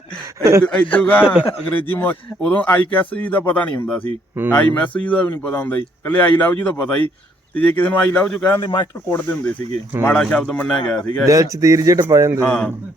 ਇਦੂਗਾ ਅੰਗਰੇਜ਼ੀ ਮੁੱਕ ਉਦੋਂ ਆਈ ਕਿਸ ਯੂ ਦਾ ਪਤਾ ਨਹੀਂ ਹੁੰਦਾ ਸੀ। ਆਈ ਮਿਸ ਯੂ ਦਾ ਵੀ ਨਹੀਂ ਪਤਾ ਹੁੰਦਾ ਸੀ। ਕੱਲੇ ਆਈ ਲਵ ਯੂ ਦਾ ਪਤਾ ਹੀ ਤੇ ਜੇ ਕਿਸੇ ਨੂੰ ਆਈ ਲਵ ਯੂ ਕਹਿੰਦੇ ਮਾਸਟਰ ਕੋਡਦੇ ਹੁੰਦੇ ਸੀਗੇ। ਮਾੜਾ ਸ਼ਬਦ ਮੰਨਿਆ ਗਿਆ ਸੀਗਾ। ਦਿਲ ਚ ਤੀਰ ਜਿੱਟ ਪਾ ਜਾਂਦੇ। ਹਾਂ।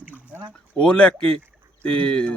ਉਹ ਲੈ ਕੇ ਤੇ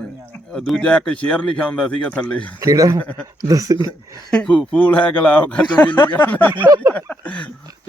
ਦੂਜਾ ਇੱਕ ਸ਼ੇਰ ਲਿਖਿਆ ਹੁੰਦਾ ਸੀਗਾ ਥੱਲੇ। ਕਿਹੜਾ? ਦੱਸ। ਫੂਲ ਹੈ ਗੁਲਾਬ ਕਾ ਚੋਬੀ ਲਿਖਿਆ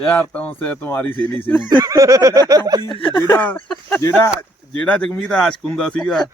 ਯਾਰ ਤੋਂ ਸੇ ਤੁਹਾਡੀ ਸੇਲੀ ਸੀ। ਜਿਹੜਾ ਜਿਹੜਾ ਜਿਹੜਾ ਜਗਮੀਤ ਆਸ਼ਕ ਹੁੰਦਾ ਸੀਗਾ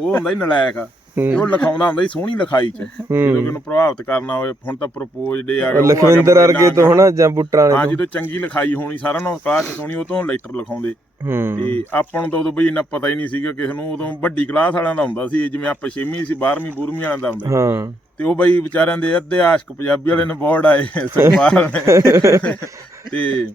ਉਹ ਹੁੰਦਾ ਹੀ ਨਲਾਇਕ। ਤੇ ਉਹ ਲਿਖਾਉਂਦਾ ਹੁੰਦਾ ਸੀ ਸੋਹਣੀ ਲਿਖਾਈ ਚ। ਜਦੋਂ ਕਿਨੂੰ ਪ੍ਰਭਾਵਿਤ ਕਰਨਾ ਹੋਵੇ ਹੁਣ ਤਾਂ ਪ੍ਰਪੋਜ਼ ਡੇ ਆ ਗਏ ਉਹ ਆ ਗਏ ਲਖਵਿੰਦਰ ਵਰਗੇ ਤੋਂ ਹਨਾ ਜਾਂ ਬੁੱਟਰਾਂ ਹਾਂ ਵਾਲੇ ਜਦੋਂ ਚੰਗੀ ਲਿਖਾਈ ਹੋਣੀ ਸਾਰਿਆਂ ਨੂੰ ਕਲਾਸ ਚ ਸੋਹਣੀ ਉਹ ਤੋਂ ਲੈਟਰ ਲਿਖਾਉਂਦੇ। ਤੋਂ ਹੂੰ ਆਪਾਂ ਨੂੰ ਤਾਂ ਉਦੋਂ ਬਈ ਇੰਨਾ ਪਤਾ ਹੀ ਨਹੀਂ ਸੀਗਾ ਕਿਸੇ ਨੂੰ ਉਦੋਂ ਵੱਡੀ ਕਲਾਸ ਵਾਲਿਆਂ ਦਾ ਹੁੰਦਾ ਸੀ ਜਿਵੇਂ ਆਪਾਂ 6ਵੀਂ ਸੀ 12ਵੀਂ 12ਵੀਂ ਵਾਲਿਆਂ ਦਾ ਹੁੰਦਾ। ਹਾਂ। ਤੇ ਉਹ ਬਈ ਵਿਚਾਰਿਆਂ ਦੇ ਅੱਧੇ ਆਸ਼ਕ ਪੰਜਾਬੀ ਵਾਲੇ ਨੇ ਬੋਰਡ ਆਏ ਸਰਕਾਰ ਨੇ। ਤੇ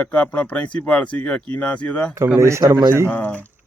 ਇੱਕ ਆਪਣਾ ਪ੍ਰਿੰਸੀਪਲ ਸੀਗਾ ਕੀ ਨਾਂ ਸੀ ਉਹਦਾ? ਕਮਲੇਸ਼ ਸ਼ਰਮਾ ਜੀ। ਹਾਂ।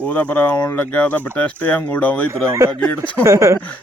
ਉਹਦਾ ਬਰਾ ਆਉਣ ਲੱਗਾ ਉਹਦਾ ਬਟੈਸਟੇ ਅੰਗੂੜਾ ਆਉਂਦਾ ਹੀ ਤੁਰਿਆ ਆਉਂਦਾ ਗੇਟ ਤੋਂ।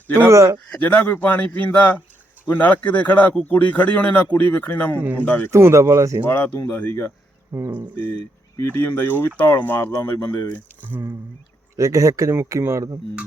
ਜਿਹੜਾ ਜਿਹੜਾ ਕੋਈ ਪਾਣੀ ਪੀਂਦਾ ਕੋਈ ਨਲਕੇ ਤੇ ਖੜਾ ਕੋਈ ਕੁੜੀ ਖੜੀ ਹੋਣੇ ਨਾ ਕੁੜੀ ਵੇਖਣੀ ਨਾ ਮੁੰਡਾ ਵੇਖਣਾ। ਤੂੰ ਦਾ ਵਾਲਾ ਸੀ। ਬਾਲਾ ਧੂੰਦਾ ਸੀਗਾ। ਹੂੰ। ਤੇ ਪੀਟੀ ਹੁੰਦਾ ਉਹ ਵੀ ਧੌਲ ਮਾਰਦਾ ਹੁੰਦਾ ਬੰਦੇ ਦੇ। ਹੂੰ। ਇੱਕ ਹਿੱਕ ਚ ਮੁੱਕੀ ਮਾਰ ਦੋ ਹੂੰ,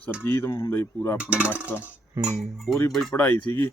ਸਰਜੀਤ ਹੁੰਦਾ ਸੀ ਪੂਰਾ ਆਪਣਾ ਮਾਸਟਰ। ਹੂੰ। ਉਹਦੀ ਬਈ ਪੜ੍ਹਾਈ ਸੀਗੀ।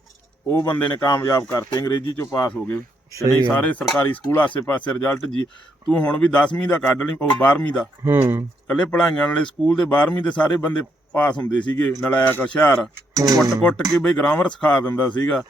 ਉਹ ਬੰਦੇ ਨੇ ਕਾਮਯਾਬ ਕਰਤੇ ਅੰਗਰੇਜ਼ੀ ਚੋਂ ਪਾਸ ਹੋ ਗਏ। ਤੇ ਨਹੀਂ ਸਾਰੇ ਸਰਕਾਰੀ ਸਕੂਲ ਆਸੇ-ਪਾਸੇ ਰਿਜ਼ਲਟ ਜੀ ਤੂੰ ਹੁਣ ਵੀ 10ਵੀਂ ਦਾ ਕੱਢ ਲਈ ਉਹ 12ਵੀਂ ਦਾ। ਹੂੰ। ਕੱਲੇ ਪੜਾਈਆਂ ਵਾਲੇ ਸਕੂਲ ਦੇ 12ਵੀਂ ਦੇ ਸਾਰੇ ਬੰਦੇ ਪਾਸ ਹੁੰਦੇ ਸੀਗੇ ਨਲਾਇਕ ਹੁਸ਼ਿਆਰ। ਕੁੱਟ-ਕੁੱਟ ਕੇ ਬਈ ਗ੍ਰਾਮਰ ਸਿਖਾ ਦਿੰਦਾ ਸੀਗਾ।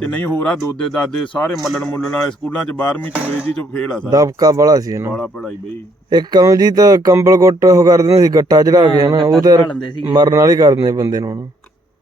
ਤੇ ਨਹੀਂ ਹੋਰ ਆ ਦੋਦੇ ਦਾਦੇ ਸਾਰੇ ਮੱਲਣ ਮੁੱਲਣ ਵਾਲੇ ਸਕੂਲਾਂ 'ਚ 12ਵੀਂ ਚ ਅੰਗਰੇਜ਼ੀ ਚੋਂ ਫੇਲ ਆ ਸਾਰਾ। ਦਬਕਾ ਵਾਲਾ ਸੀ ਨਾ। ਬਾਲਾ ਪੜਾਈ ਬਈ। ਇੱਕ ਕਮਲਜੀਤ ਕੰਬਲ ਕੁੱਟ ਉਹ ਕਰ ਦਿੰਦੇ ਸੀ ਗੱਟਾ ਚੜਾ ਕੇ ਹਨਾ ਉਹ ਤਾਂ ਮਰਨ ਵਾਲੀ ਕਰ ਦਿੰਦੇ ਬੰਦੇ ਨੂੰ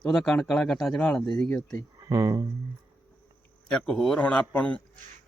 ਉਹਦਾ ਕਣਕ ਵਾਲਾ ਗੱਟਾ ਚੜਾ ਲੈਂਦੇ ਸੀਗੇ ਉੱਤੇ ਹੂੰ। ਇੱਕ ਹੋਰ ਹੁਣ ਆਪਾਂ ਨੂੰ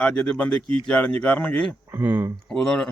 ਅੱਜ ਦੇ ਬੰਦੇ ਕੀ ਚੈਲੰਜ ਕਰਨਗੇ? ਹੂੰ। ਉਦੋਂ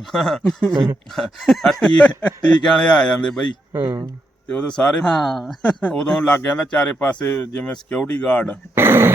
ਆ ਟੀ ਟੀਕਿਆਂ ਵਾਲੇ ਆ ਜਾਂਦੇ ਬਈ। ਹਾਂ। ਤੇ ਉਦੋਂ ਸਾਰੇ ਹਾਂ। ਉਦੋਂ ਲੱਗ ਜਾਂਦਾ ਚਾਰੇ ਪਾਸੇ ਜਿਵੇਂ ਸਿਕਿਉਰਿਟੀ ਗਾਰਡ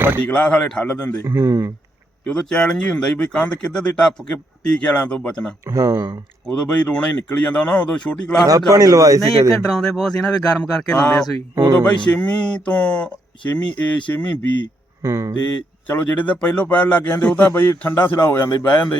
ਵੱਡੀ ਕਲਾਸ ਵਾਲੇ ਠੱਲ ਦਿੰਦੇ। ਹੂੰ। ਤੇ ਉਦੋਂ ਚੈਲੰਜ ਹੀ ਹੁੰਦਾ ਸੀ ਬਈ ਕੰਧ ਕਿੱਧਰ ਦੀ ਟੱਪ ਕੇ ਟੀਕੇ ਵਾਲਿਆਂ ਤੋਂ ਬਚਣਾ। ਹਾਂ। ਉਦੋਂ ਬਈ ਰੋਣਾ ਹੀ ਨਿਕਲ ਜਾਂਦਾ ਨਾ ਉਦੋਂ ਛੋਟੀ ਕਲਾਸ ਆਪਾਂ ਨਹੀਂ ਲਵਾਈ ਸੀ ਨਹੀਂ ਇੱਕ ਡਰਾਉਂਦੇ ਬਹੁਤ ਸੀ ਨਾ ਵੀ ਗਰਮ ਕਰਕੇ ਲਾਉਂਦੇ ਸੂਈ। ਉਦੋਂ ਬਈ 6ਵੀਂ ਤੋਂ 6ਵੀਂ ਏ 6ਵੀਂ ਬੀ ਹੂੰ। ਤੇ ਚਲੋ ਜਿਹੜੇ ਤਾਂ ਪਹਿਲੋਂ ਪੈਣ ਲੱਗ ਜਾਂਦੇ ਉਹ ਤਾਂ ਬਈ ਠੰਡਾ ਸਿਲਾ ਹੋ ਜਾਂਦੇ ਬਹਿ ਜਾਂਦੇ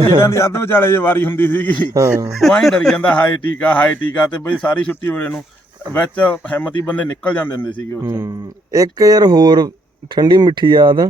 ਜਿਹੜਿਆਂ ਦੀ ਅੱਧ ਵਿਚਾਲੇ ਜੇ ਵਾਰੀ ਹੁੰਦੀ ਸੀਗੀ ਹਾਂ। ਉਹ ਆਈ ਡਰ ਜਾਂਦਾ ਹਾਈ ਟੀਕਾ ਹਾਈ ਟੀਕਾ ਤੇ ਬਈ ਸਾਰੀ ਛੁੱਟੀ ਵੇਲੇ ਨੂੰ ਵਿੱਚ ਹਿੰਮਤੀ ਬੰਦੇ ਨਿਕਲ ਜਾਂਦੇ ਹੁੰਦੇ ਸੀਗੇ ਉੱਥੇ ਇੱਕ ਯਾਰ ਹੋਰ ਠੰਡੀ ਮਿੱਠੀ ਯਾਦ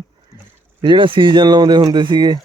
ਜਿਹੜਾ ਸੀਜ਼ਨ ਲਾਉਂਦੇ ਹੁੰਦੇ ਸੀਗੇ।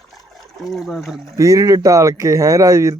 ਉਹਦਾ ਫਿਰ ਪੀਰੀਅਡ ਟਾਲ ਕੇ ਹੈ ਰਾਜਵੀਰ?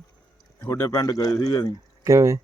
ਤੁਹਾਡੇ ਪਿੰਡ ਗਏ ਸੀਗੇ ਅਸੀਂ। ਕਿਵੇਂ?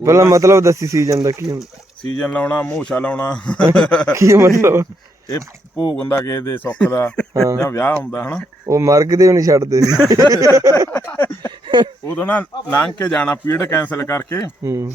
ਪਹਿਲਾਂ ਮਤਲਬ ਦੱਸੀ ਸੀਜ਼ਨ ਦਾ ਕੀ ਹੁੰਦਾ? ਸੀਜ਼ਨ ਲਾਉਣਾ ਮੋਸ਼ਾ ਲਾਉਣਾ। ਕੀ ਮਤਲਬ? ਇਹ ਭੋਗ ਹੁੰਦਾ ਕਿਸੇ ਦੇ ਸੁੱਖ ਦਾ ਜਾਂ ਵਿਆਹ ਹੁੰਦਾ ਹਨਾ? ਉਹ ਮਰਗਦੇ ਵੀ ਨਹੀਂ ਛੱਡਦੇ ਸੀ। ਉਦੋਂ ਨਾ ਲੰਘ ਕੇ ਜਾਣਾ ਪੀਰੀਅਡ ਕੈਨਸਲ ਕਰਕੇ। ਹੂੰ।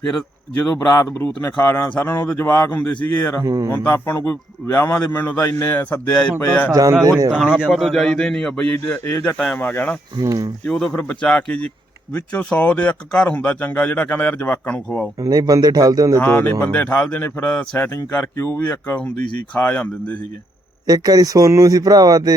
ਫਿਰ ਜਦੋਂ ਬਰਾਤ ਬਰੂਤ ਨੇ ਖਾ ਜਾਣਾ ਸਾਰਿਆਂ ਨੂੰ ਉਹਦੇ ਜਵਾਕ ਹੁੰਦੇ ਸੀਗੇ ਯਾਰ। ਹੁਣ ਤਾਂ ਆਪਾਂ ਨੂੰ ਕੋਈ ਵਿਆਹਾਂ ਦੇ ਮੈਨੂੰ ਤਾਂ ਇੰਨੇ ਸੱਦੇ ਆਏ ਪਏ ਆ। ਨੇ। ਤਾਂ ਆਪਾਂ ਤੋਂ ਜਾਈਦੇ ਨਹੀਂ ਬਈ ਇਹ ਇਹ ਜਿਹਾ ਟਾਈਮ ਆ ਗਿਆ ਨਾ। ਹੂੰ। ਤੇ ਉਦੋਂ ਫਿਰ ਬਚਾ ਕੇ ਜੀ ਵਿੱਚੋਂ 100 ਦੇ ਇੱਕ ਘਰ ਹੁੰਦਾ ਚੰਗਾ ਜਿਹੜਾ ਕਹਿੰਦਾ ਯਾਰ ਜਵਾਕਾਂ ਨੂੰ ਖਵਾਓ। ਨਹੀਂ ਬੰਦੇ ਠਾਲਦੇ ਹੁੰਦੇ ਹਾਂ ਨਹੀਂ ਬੰਦੇ ਠਾਲਦੇ ਨੇ ਫਿਰ ਸੈਟਿੰਗ ਕਰਕੇ ਉਹ ਵੀ ਇੱਕ ਹੁੰਦੀ ਸੀ ਖਾ ਜਾਂਦੇ ਹੁੰਦੇ ਸੀਗੇ। ਇੱਕ ਵਾਰੀ ਸੋਨੂ ਸੀ ਭਰਾਵਾ ਤੇ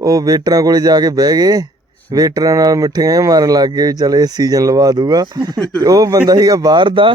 ਉਹ ਵੇਟਰਾਂ ਕੋਲੇ ਜਾ ਕੇ ਬਹਿ ਗਏ। ਵੇਟਰਾਂ ਨਾਲ ਮਿੱਠੀਆਂ ਮਾਰਨ ਲੱਗ ਗਏ ਵੀ ਚਲ ਇਹ ਸੀਜ਼ਨ ਲਵਾ ਦੂਗਾ। ਤੇ ਉਹ ਬੰਦਾ ਸੀਗਾ ਬਾਹਰ ਦਾ।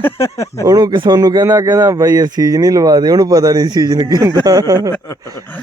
ਉਹਨੂੰ ਕਿ ਸੋਨੂੰ ਕਹਿੰਦਾ ਕਹਿੰਦਾ ਬਾਈ ਇਹ ਸੀਜ਼ਨ ਹੀ ਲਵਾ ਦੇ ਉਹਨੂੰ ਪਤਾ ਨਹੀਂ ਸੀਜ਼ਨ ਕੀ ਹੁੰਦਾ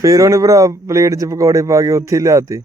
ਫਿਰ ਉਹਨੇ ਭਰਾ ਪਲੇਟ 'ਚ ਪਕੌੜੇ ਪਾ ਕੇ ਉੱਥੇ ਹੀ ਲਿਆਤੇ।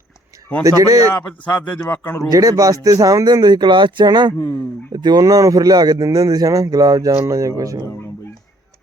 ਹੁਣ ਤਾਂ ਬਈ ਆਪ ਸਾਦੇ ਜਵਾਕਾਂ ਨੂੰ ਰੋਕ ਜਿਹੜੇ ਬੱਸ ਤੇ ਸਾਹਮਣੇ ਹੁੰਦੇ ਸੀ ਕਲਾਸ 'ਚ ਹਨਾ? ਹੂੰ। ਤੇ ਉਹਨਾਂ ਨੂੰ ਫਿਰ ਲਿਆ ਕੇ ਦਿੰਦੇ ਹੁੰਦੇ ਸੀ ਹਨਾ? ਗੁਲਾਬ ਜਾਮੁਨ ਜਾਂ ਕੁਝ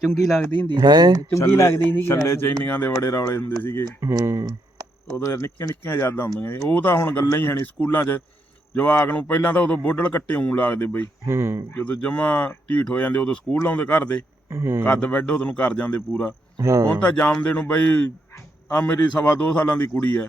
ਚੁੰਗੀ ਲੱਗਦੀ ਹੁੰਦੀ ਹੈ? ਸੀ ਚੁੰਗੀ ਲੱਗਦੀ ਸੀ ਛੱਲੇ ਚੈਨੀਆਂ ਦੇ ਬੜੇ ਰੌਲੇ ਹੁੰਦੇ ਸੀਗੇ। ਹੂੰ। ਉਦੋਂ ਯਾਰ ਨਿੱਕੀਆਂ ਨਿੱਕੀਆਂ ਯਾਦਾਂ ਹੁੰਦੀਆਂ ਸੀ। ਉਹ ਤਾਂ ਹੁਣ ਗੱਲਾਂ ਹੀ ਹੈ ਨਹੀਂ ਸਕੂਲਾਂ 'ਚ। ਜਵਾਕ ਨੂੰ ਪਹਿਲਾਂ ਤਾਂ ਉਦੋਂ ਬੋਡਲ ਕੱਟੇ ਉਂ ਲੱਗਦੇ ਬਈ। ਹੂੰ। ਜਦੋਂ ਜਮਾ ਢੀਠ ਹੋ ਜਾਂਦੇ ਉਦੋਂ ਸਕੂਲ ਲਾਉਂਦੇ ਘਰ ਦੇ। ਹੂੰ। ਕੱਦ ਬੈੱਡ ਉਹਨੂੰ ਕਰ ਜਾਂਦੇ ਪੂਰਾ। ਹਾਂ। ਹੁਣ ਤਾਂ ਜਾਮਦੇ ਨੂੰ ਬਈ ਆ ਮੇਰੀ ਸਵਾ ਦੋ ਸਾਲਾਂ ਦੀ ਕੁੜੀ ਐ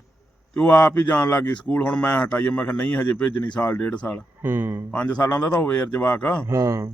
ਤੇ ਉਹ ਆਪ ਹੀ ਜਾਣ ਲੱਗੀ ਸਕੂਲ। ਹੁਣ ਮੈਂ ਹਟਾਈਏ ਮੈਂ ਕਿਹਾ ਨਹੀਂ ਹਜੇ ਭੇਜਣੀ ਸਾਲ ਡੇਢ ਸਾਲ। ਹੂੰ। 5 ਸਾਲਾਂ ਦਾ ਤਾਂ ਹੋਵੇ ਯਾਰ ਜਵਾਕ। ਹਾਂ।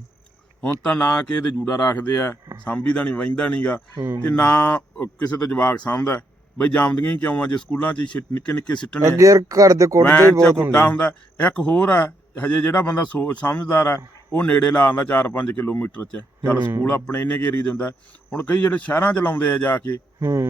ਹੁਣ ਤਾਂ ਨਾ ਕਿ ਇਹਦੇ ਜੂੜਾ ਰੱਖਦੇ ਆ ਸਾਂਭੀ ਦਾ ਨਹੀਂ ਵਹਿੰਦਾ ਨਹੀਂਗਾ। ਤੇ ਨਾ ਕਿਸੇ ਤੋਂ ਜਵਾਕ ਸਾਂਭਦਾ। ਬਈ ਜਾਮਦੀਆਂ ਹੀ ਕਿਉਂ ਆ? ਜੇ ਸਕੂਲਾਂ 'ਚ ਨਿੱਕੇ ਨਿੱਕੇ ਸਿੱਟਣੇ ਅੱਗੇ ਘਰ ਦੇ ਵੈਨ 'ਚ ਬਹੁਤ ਹੁੰਦਾ ਇੱਕ ਹੋਰ ਆ ਹਜੇ ਜਿਹੜਾ ਬੰਦਾ ਸੋਚ ਸਮਝਦਾਰ ਆ ਉਹ ਨੇੜੇ ਲਾ ਆਂਦਾ 4-5 ਕਿਲੋਮੀਟਰ 'ਚ। ਚੱਲ ਸਕੂਲ ਆਪਣੇ ਇੰਨੇ ਘੇਰੀ ਦਿੰਦਾ ਹੁਣ ਕਈ ਜਿਹੜੇ ਸ਼ਹਿਰਾਂ 'ਚ ਲਾਉਂਦੇ ਆ ਜਾ ਕੇ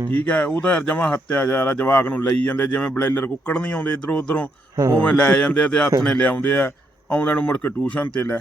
ਠੀਕ ਹੈ ਉਹ ਤਾਂ ਯਾਰ ਜਮਾ ਹੱਤਿਆ ਜਾ ਰਿਹਾ ਜਵਾਕ ਨੂੰ ਲਈ ਜਾਂਦੇ ਜਿਵੇਂ ਬਲੇਲਰ ਕੁੱਕੜ ਨਹੀਂ ਆਉਂਦੇ ਇਧਰੋਂ ਉਧਰੋਂ ਉਵੇਂ ਲੈ ਜਾਂਦੇ ਤੇ ਹੱਥ ਨੇ ਲਿਆਉਂਦੇ ਆ ਆਉਂਦੇ ਨੂੰ ਮੁੜ ਕੇ ਟਿਊਸ਼ਨ ਤੇ ਲੈ।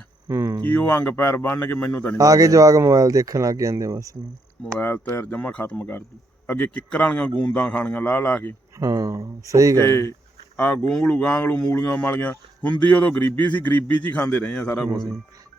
ਕੀ ਉਹ ਅੰਗ ਪੈਰ ਬੰਨ ਕੇ ਮੈਨੂੰ ਤਾਂ ਨਹੀਂ ਆ ਕੇ ਜਵਾਕ ਮੋਬਾਈਲ ਦੇਖਣ ਲੱਗ ਜਾਂਦੇ ਬਸ। ਮੋਬਾਈਲ ਤਾਂ ਯਾਰ ਜਮਾ ਖਤਮ ਕਰ ਦੂ ਅੱਗੇ ਕਿੱਕਰ ਵਾਲੀਆਂ ਗੂੰਦਾਂ ਖਾਣੀਆਂ ਲਾ ਲਾ ਕੇ। ਹਾਂ ਸਹੀ ਗੱਲ। ਆ ਗੋਂਗਲੂ ਗਾਂਗਲੂ ਮੂਲੀਆਂ ਮਾਲੀਆਂ ਹੁੰਦੀ ਉਦੋਂ ਗਰੀਬੀ ਸੀ ਗਰੀਬੀ 'ਚ ਹੀ ਖਾਂਦੇ ਰਹੇ ਆ ਸਾਰਾ ਕੁਝ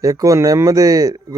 ਇੱਕ ਉਹ ਨਿੰਮ ਦੇ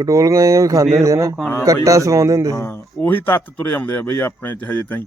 ਗਟੋਲੀਆਂ ਜਿਹੀਆਂ ਵੀ ਖਾਂਦੇ ਹੁੰਦੇ ਆ ਨਾ ਕੱਟਾ ਸਵਾਉਂਦੇ ਹੁੰਦੇ ਸੀ। ਹਾਂ ਉਹੀ ਤੱਤ ਤੁਰੇ ਆਉਂਦੇ ਆ ਬਈ ਆਪਣੇ ਚ ਹਜੇ ਤਾਈਂ।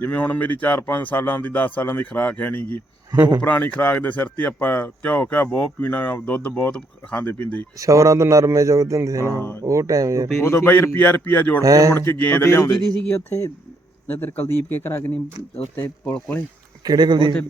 ਜਿਵੇਂ ਹੁਣ ਮੇਰੀ 4-5 ਸਾਲਾਂ ਦੀ 10 ਸਾਲਾਂ ਦੀ ਖੁਰਾਕ ਹੈ ਨਹੀਂਗੀ ਉਹ ਪੁਰਾਣੀ ਖੁਰਾਕ ਦੇ ਸਿਰ ਤੇ ਆਪਾਂ ਘਿਓ ਘਿਓ ਬਹੁਤ ਪੀਣਾ ਦੁੱਧ ਬਹੁਤ ਖਾਂਦੇ ਪੀਂਦੇ। ਸ਼ੌਰਾਂ ਤੋਂ ਨਰਮੇ ਚੁਗਦੇ ਹੁੰਦੇ ਸੀ ਨਾ ਉਹ ਟਾਈਮ ਯਾਰ। ਉਦੋਂ ਬਈ ਰੁਪਿਆ ਰੁਪਿਆ ਜੋੜ ਕੇ ਮੁੜ ਕੇ ਗੇਂਦ ਲਿਆਉਂਦੇ। ਸੀਗੀ ਉੱਥੇ ਇਧਰ ਕੁਲਦੀਪ ਕੇ ਘਰਾਂ ਨਹੀਂ ਉੱਤੇ ਪੁਲ ਕੋਲੇ। ਕਿਹੜੇ ਕੁਲਦੀਪ?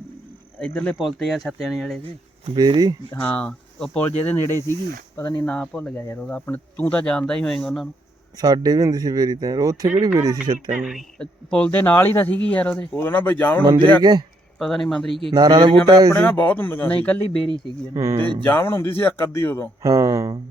ਇਧਰਲੇ ਪੁਲ ਤੇ ਆ ਛੱਤਿਆਣੇ ਵਾਲੇ ਦੇ ਬੇਰੀ? ਹਾਂ ਉਹ ਪੁਲ ਜਿਹਦੇ ਨੇੜੇ ਸੀਗੀ ਪਤਾ ਨਹੀਂ ਨਾਂ ਭੁੱਲ ਗਿਆ ਯਾਰ ਉਹਦਾ ਆਪਣੇ ਤੂੰ ਤਾਂ ਜਾਣਦਾ ਹੀ ਹੋਏਗਾ ਉਹਨਾਂ ਨੂੰ। ਸਾਡੇ ਵੀ ਹੁੰਦੀ ਸੀ ਬੇਰੀ ਤਾਂ ਉੱਥੇ ਕਿਹੜੀ ਬੇਰੀ ਸੀ ਛੱਤਾਂ ਨੂੰ ਅਹ ਪੁਲ ਦੇ ਨਾਲ ਹੀ ਤਾਂ ਸੀਗੀ ਯਾਰ ਉਹਦੇ। ਉਦੋਂ ਨਾ ਬਈ ਜਾਵਣ ਹੁੰਦੀ ਆ। ਮੰਦਰੀ ਕੇ? ਪਤਾ ਨਹੀਂ ਮੰਦਰੀ ਕੀ ਨਾਰਾਂ ਦਾ ਬੂਟਾ ਤਾਂ ਆਪਣੇ ਸੀ। ਨਾਲ ਬਹੁਤ ਹੁੰਦੀਆਂ ਨਹੀਂ ਸੀ। ਕੱਲੀ ਬੇਰੀ ਸੀਗੀ ਉਹਦੀ। ਹੂੰ। ਤੇ ਜਾਵਣ ਹੁੰਦੀ ਸੀ ਇੱਕ ਅੱਧੀ ਉਦੋਂ। ਹਾਂ।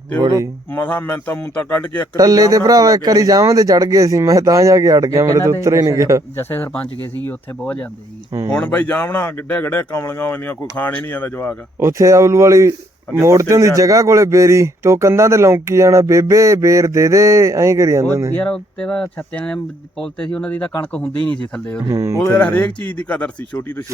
ਤੇ ਉਦੋਂ ਬੜੀ। ਮਸਾ ਮਿੰਤਾ ਮੁੰਤਾ ਕੱਢ ਕੇ ਇੱਕ ਦੀ ਟੱਲੇ ਤੇ ਭਰਾਵਾ ਇੱਕ ਵਾਰੀ ਜਾਵਾਂ ਤੇ ਚੜ ਗਏ ਸੀ ਮੈਂ ਤਾਂ ਜਾ ਕੇ ਅੜ ਗਿਆ ਮੇਰੇ ਤੋਂ ਉੱਤਰ ਹੀ ਨਹੀਂ ਗਿਆ। ਜੱਸੇ ਸਰਪੰਚ ਗਏ ਸੀਗੇ ਉੱਥੇ ਬਹੁਤ ਜਾਂਦੇ ਸੀਗੇ। ਹੁਣ ਬਈ ਜਾਵਣਾ ਗੱਡੇ ਗੱਡੇ ਕਮਲੀਆਂ ਹੁੰਦੀਆਂ ਕੋਈ ਖਾਣ ਹੀ ਨਹੀਂ ਜਾਂਦਾ ਜਵਾਕ। ਉੱਥੇ ਆਵਲੂ ਵਾਲੀ ਮੋੜ ਤੇ ਹੁੰਦੀ ਜਗ੍ਹਾ ਕੋਲੇ ਬੇਰੀ ਤੇ ਉਹ ਕੰਧਾਂ ਤੇ ਲੌਂਕੀ ਜਾਣਾ ਬੇਬੇ ਬੇਰ ਦੇ ਦੇ ਐਂ ਕਰੀ ਜਾਂਦੇ ਹੁੰਦੇ। ਉਹ ਯਾਰ ਉੱਤੇ ਦਾ ਛੱਤਿਆਂ ਨੇ ਪੁਲ ਤੇ ਸੀ ਉਹਨਾਂ ਦੀ ਤਾਂ ਕਣਕ ਹੁੰਦੀ ਨਹੀਂ ਸੀ ਥੱਲੇ ਉਹਦੀ। ਹੂੰ ਯਾਰ ਹਰੇਕ ਚੀਜ਼ ਦੀ ਕਦਰ ਸੀ ਛੋਟੀ ਤੋਂ ਛੋਟੀ।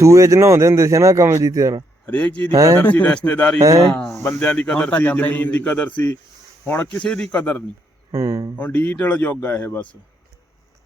ਸੂਏ ਚ ਨਹਾਉਂਦੇ ਹੁੰਦੇ ਸੀ ਨਾ ਕਮਲਜੀਤ ਯਾਰ। ਹਰੇਕ ਚੀਜ਼ ਦੀ ਕਦਰ ਸੀ ਰਿਸ਼ਤੇਦਾਰੀ ਦੀ ਬੰਦਿਆਂ ਦੀ ਕਦਰ ਸੀ ਜ਼ਮੀਨ ਦੀ ਕਦਰ ਸੀ। ਹੁਣ ਕਿਸੇ ਦੀ ਕਦਰ ਨਹੀਂ। ਹੂੰ। ਹੁਣ ਡਿਜੀਟਲ ਯੁੱਗ ਆ ਇਹ ਬਸ।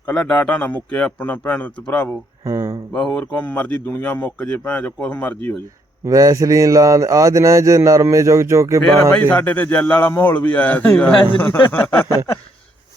ਕੱਲਾ ਡਾਟਾ ਨਾ ਮੁੱਕੇ ਆਪਣਾ ਭੈਣ ਤੇ ਭਰਾਵੋ। ਹਾਂ। ਬਾ ਹੋਰ ਕੋਈ ਮਰਜ਼ੀ ਦੁਨੀਆ ਮੁੱਕ ਜੇ ਭੈਣ ਜੋ ਕੁਛ ਮਰਜ਼ੀ ਹੋ ਜੇ। ਵੈਸਲੀਨ ਲਾ ਆ ਦਿਨਾਂ ਚ ਨਰਮੇ ਚੁੱਕ ਚੁੱਕ ਕੇ ਫੇਰ ਬਾਹਾਂ ਬਈ ਸਾਡੇ ਤੇ ਜੈਲ ਵਾਲਾ ਮਾਹੌਲ ਵੀ ਆਇਆ ਸੀਗਾ।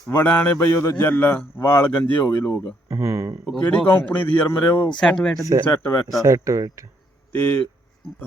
ਵੜਾਂ ਨੇ ਬਈ ਉਦੋਂ ਜੈਲ ਵਾਲ ਗੰਜੇ ਹੋ ਗਏ ਲੋਕ। ਹੂੰ। ਉਹ ਕਿਹੜੀ ਕੰਪਨੀ ਦੀ ਯਾਰ ਮੇਰੇ ਉਹ set wet set wet set wet. ਤੇ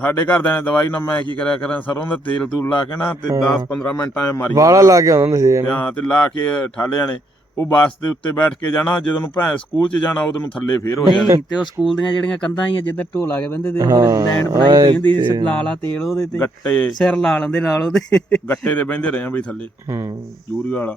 ਸਾਡੇ ਘਰਦਿਆਂ ਨੇ ਦਵਾਈ ਨਾਲ ਮੈਂ ਕੀ ਕਰਿਆ ਕਰਾਂ ਸਰੋਂ ਦਾ ਤੇਲ ਤੂਲ ਲਾ ਕੇ ਨਾ ਤੇ 10 15 ਮਿੰਟਾਂ ਐ ਮਾਰੀ ਵਾਲਾ ਲਾ ਕੇ ਆਉਂਦੇ ਸੀ ਇਹਨੂੰ। ਹਾਂ ਤੇ ਲਾ ਕੇ ਠਾਲੇ ਜਾਣੇ ਉਹ ਬੱਸ ਦੇ ਉੱਤੇ ਬੈਠ ਕੇ ਜਾਣਾ ਜਦੋਂ ਨੂੰ ਭੈਣ ਸਕੂਲ ਚ ਜਾਣਾ ਉਦੋਂ ਨੂੰ ਥੱਲੇ ਫੇਰ ਹੋ ਜਾਣਾ। ਨਹੀਂ ਤੇ ਉਹ ਸਕੂਲ ਦੀਆਂ ਜਿਹੜੀਆਂ ਕੰਧਾਂ ਹੀ ਜਿੱਦਾਂ ਢੋ ਲਾ ਕੇ ਬੰਦੇ ਤੇ ਉਹਦੇ ਲੈਂਡ ਬਣਾਈ ਪਈ ਹੁੰਦੀ ਸੀ ਲਾ ਲਾ ਤੇਲ ਉਹਦੇ ਤੇ। ਗੱਟੇ। ਸਿਰ ਲਾ ਲੈਂਦੇ ਨਾਲ ਉਹਦੇ। ਗੱਟੇ ਦੇ ਬਹਿੰਦੇ ਰਹੇ ਆ ਬਈ ਥੱਲੇ। ਹੂੰ। ਯੂਰੀ ਵਾਲਾ।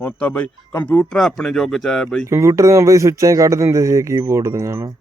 ਹੁਣ ਤਾਂ ਬਈ ਕੰਪਿਊਟਰ ਆਪਣੇ ਯੁੱਗ ਚ ਆਇਆ ਬਈ। ਕੰਪਿਊਟਰ ਦੀਆਂ ਬਈ ਸੁੱਚਾਂ ਹੀ ਕੱਢ ਦਿੰਦੇ ਸੀ ਕੀਬੋਰਡ ਦੀਆਂ ਨਾ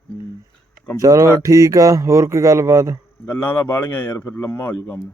ਚਲੋ ਠੀਕ ਆ ਹੋਰ ਕੋਈ ਗੱਲਬਾਤ? ਗੱਲਾਂ ਦਾ ਬਾਲੀਆਂ ਯਾਰ ਫਿਰ ਲੰਮਾ ਹੋ ਜੂ ਕੰਮ।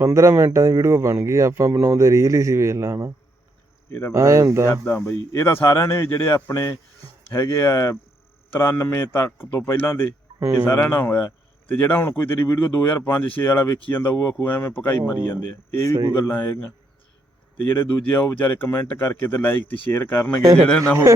15 ਮਿੰਟਾਂ ਦੀ ਵੀਡੀਓ ਬਣ ਗਈ ਆਪਾਂ ਬਣਾਉਂਦੇ ਰੀਲ ਹੀ ਸੀ ਵੇਖ ਲਾ ਨਾ ਇਹ ਤਾਂ ਆਏ ਹੁੰਦਾ। ਯਾਦਾਂ ਬਈ। ਇਹ ਤਾਂ ਸਾਰਿਆਂ ਨੇ ਜਿਹੜੇ ਆਪਣੇ ਹੈਗੇ ਆ 93 ਤੱਕ ਤੋਂ ਪਹਿਲਾਂ ਦੇ ਇਹ ਸਾਰਿਆਂ ਨਾਲ ਹੋਇਆ। ਤੇ ਜਿਹੜਾ ਹੁਣ ਕੋਈ ਤੇਰੀ ਵੀਡੀਓ 2005 6 ਵਾਲਾ ਵੇਖੀ ਜਾਂਦਾ ਉਹ ਆਖੂ ਐਵੇਂ ਪਕਾਈ ਮਰੀ ਜਾਂਦੇ ਆ। ਇਹ ਵੀ ਕੋਈ ਗੱਲਾਂ। ਹੈਗੀਆਂ। ਤੇ ਜਿਹੜੇ ਦੂਜੇ ਆ ਉਹ ਵਿਚਾਰੇ ਕਮੈਂਟ ਕਰਕੇ ਤੇ ਲਾਈਕ ਤੇ ਸ਼ੇਅਰ ਕਰਨਗੇ ਜਿਹੜੇ ਨਾ ਹੋਣ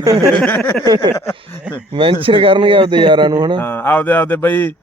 ਮੈਂਸ਼ਨ ਕਰਨਗੇ ਆਪਦੇ ਯਾਰਾਂ ਨੂੰ ਹਨਾ। ਹਾਂ ਆਪਦੇ ਆਪਦੇ ਬਈ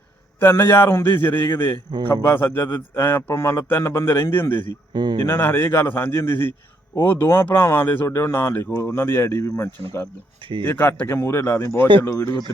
3000 ਹੁੰਦੀ ਸੀ ਹਰੇਕ ਦੇ ਖੱਬਾ ਸੱਜਾ ਤੇ ਐਂ ਆਪਾਂ ਮੰਨ ਲਓ ਤਿੰਨ ਬੰਦੇ ਰਹਿੰਦੇ ਹੁੰਦੇ ਸੀ। ਜਿਨ੍ਹਾਂ ਨਾਲ ਹਰੇਕ ਗੱਲ ਸਾਂਝੀ ਹੁੰਦੀ ਸੀ। ਉਹ ਦੋਵਾਂ ਭਰਾਵਾਂ ਦੇ ਤੁਹਾਡੇ ਉਹ ਨਾਂ ਲਿਖੋ ਉਹਨਾਂ ਦੀ ਆਈਡੀ ਵੀ ਮੈਂਸ਼ਨ ਕਰ ਦਿਓ। ਇਹ ਕੱਟ ਕੇ ਮੂਹਰੇ ਲਾ ਦੇ ਬਹੁਤ ਚੱਲੋ ਵੀਡੀਓ ਤੇ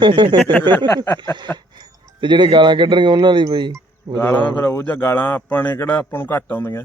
ਤੇ ਜਿਹੜੇ ਗਾਲਾਂ ਕੱਢਣਗੇ ਉਹਨਾਂ ਲਈ ਬਈ ਗਾਲਾਂ ਫਿਰ ਉਹ ਜਾਂ ਗਾਲਾਂ ਆਪਾਂ ਨੇ ਕਿਹੜਾ ਆਪਾਂ ਨੂੰ ਘੱਟ ਆਉਂਦੀਆਂ।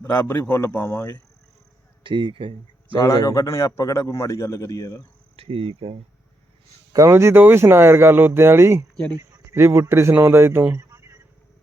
ਬਰਾਬਰ ਹੀ ਫੁੱਲ ਪਾਵਾਂਗੇ। ਠੀਕ ਹੈ ਜੀ। ਗਾਲਾਂ ਕਿਉਂ ਕੱਢਣਗੇ ਆਪਾਂ ਕਿਹੜਾ ਕੋਈ ਮਾੜੀ ਗੱਲ ਕਰੀਏ ਯਾਰ ਠੀਕ ਹੈ। ਕਮਲਜੀਤ ਉਹ ਵੀ ਸੁਣਾ ਯਾਰ ਗੱਲ ਉਦੋਂ ਵਾਲੀ। ਜਿਹੜੀ? ਜਿਹੜੀ ਬੁੱਟਰੀ ਸੁਣਾਉਂਦਾ ਸੀ ਤੂੰ?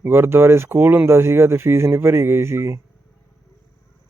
ਗੁਰਦੁਆਰੇ ਸਕੂਲ ਹੁੰਦਾ ਸੀਗਾ ਤੇ ਫੀਸ ਨਹੀਂ ਭਰੀ ਗਈ ਸੀ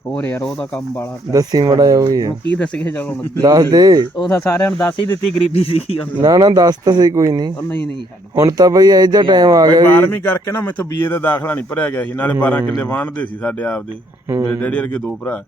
ਹੋਰ ਯਾਰ ਉਹਦਾ ਕੰਮ ਬਾਲਾ ਦੱਸੀ ਮੜਾ ਉਹ ਹੀ ਆ। ਉਹ ਕੀ ਦੱਸ ਕੇ ਚਲੋ ਦੱਸ। ਦੇ। ਉਹ ਤਾਂ ਸਾਰਿਆਂ ਨੂੰ ਦੱਸ ਹੀ ਦਿੱਤੀ ਗਰੀਬੀ ਸੀਗੀ ਨਾ ਨਾ ਦੱਸ ਤਾਂ ਸਹੀ ਕੋਈ ਨਹੀਂ ਉਹ ਨਹੀਂ ਨਹੀਂ ਹੁਣ ਤਾਂ ਬਈ ਇਹ ਜਿਹਾ ਟਾਈਮ ਆ ਗਿਆ ਵੀ 12ਵੀਂ ਕਰਕੇ ਨਾ ਮੈਥੋਂ ਬੀਏ ਦਾ ਦਾਖਲਾ ਨਹੀਂ ਭਰਿਆ ਗਿਆ ਸੀ। ਨਾਲੇ 12 ਕਿੱਲੇ ਵਾਹਣਦੇ ਸੀ ਸਾਡੇ ਆਪ ਦੇ ਮੇਰੇ ਡੈਡੀ ਵਰਗੇ ਦੋ ਭਰਾ।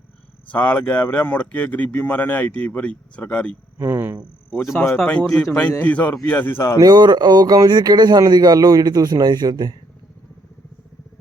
ਸਾਲ ਗੈਪ ਰਿਹਾ ਮੁੜ ਕੇ ਗਰੀਬੀ ਮਾਰੇ ਨੇ ਆਈਟੀ ਭਰੀ ਸਰਕਾਰੀ। ਹੂੰ। ਉਹ ਚ ਸਸਤਾ course 35 ਚੁਣੀ ਜਾਏ। 3500 ਰੁਪਿਆ ਸੀ ਸਾਲ ਨਹੀਂ ਹੋਰ ਉਹ ਕਮਲਜੀਤ ਕਿਹੜੇ ਸਾਲ ਦੀ ਗੱਲ ਹੋ ਜਿਹੜੀ ਤੂੰ ਸੁਣਾਈ ਸੀ ਉਹਦੇ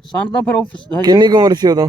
ਸਾਨੂੰ ਤਾਂ ਫਿਰ ਉਹ ਹਜੇ- ਕਿੰਨੀ ਕੁ ਉਮਰ ਸੀ ਉਦੋਂ?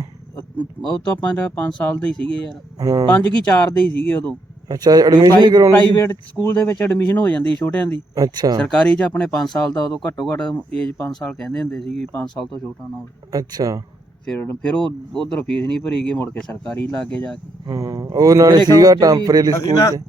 ਉਹ ਤਾਂ ਪੰਜ 5 ਸਾਲ ਦੇ ਹੀ ਸੀਗੇ ਯਾਰ। ਹਾਂ। ਪੰਜ ਕੀ 4 ਦੇ ਹੀ ਸੀਗੇ ਉਦੋਂ। ਅੱਛਾ ਐਡਮਿਸ਼ਨ ਹੀ ਕਰਾਉਣੀ ਸੀ? ਪ੍ਰਾਈਵੇਟ ਸਕੂਲ ਦੇ ਵਿੱਚ ਐਡਮਿਸ਼ਨ ਹੋ ਜਾਂਦੀ ਛੋਟਿਆਂ ਦੀ। ਅੱਛਾ। ਸਰਕਾਰੀ ਚ ਆਪਣੇ 5 ਸਾਲ ਦਾ ਉਦੋਂ ਘੱਟੋ ਘੱਟ ਏਜ 5 ਸਾਲ ਕਹਿੰਦੇ ਹੁੰਦੇ ਸੀ 5 ਸਾਲ ਤੋਂ ਛੋਟਾ ਨਾ ਹੋਵੇ। ਅੱਛਾ। ਫਿਰ ਫਿਰ ਉਹ ਉਧਰ ਫੀਸ ਨਹੀਂ ਭਰੀ ਗਈ ਮੁੜ ਕੇ ਸਰਕਾਰੀ ਲਾਗੇ ਜਾ ਕੇ। ਹਾਂ ਉਹ ਨਾਲੇ ਸੀਗਾ ਟੈਂਪਰੇਰੀ ਅਸੀਂ ਸਕੂਲ ਚ।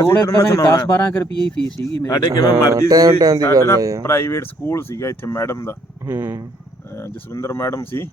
ਥੋੜੇ ਪਤਾ ਨਹੀਂ ਸੁਣਾਉਣਾ 10 12 ਰੁਪਏ ਹੀ ਫੀਸ ਸੀਗੀ ਮੇਰੀ। ਸਾਡੇ ਕਿਵੇਂ ਮਰਜ਼ੀ ਸੀ ਸਾਡੇ ਗੱਲ ਨਾ ਆ ਯਾਰ। ਪ੍ਰਾਈਵੇਟ ਸਕੂਲ ਸੀਗਾ ਇੱਥੇ ਮੈਡਮ ਦਾ। ਹੂੰ। ਜਸਵਿੰਦਰ ਮੈਡਮ ਸੀ।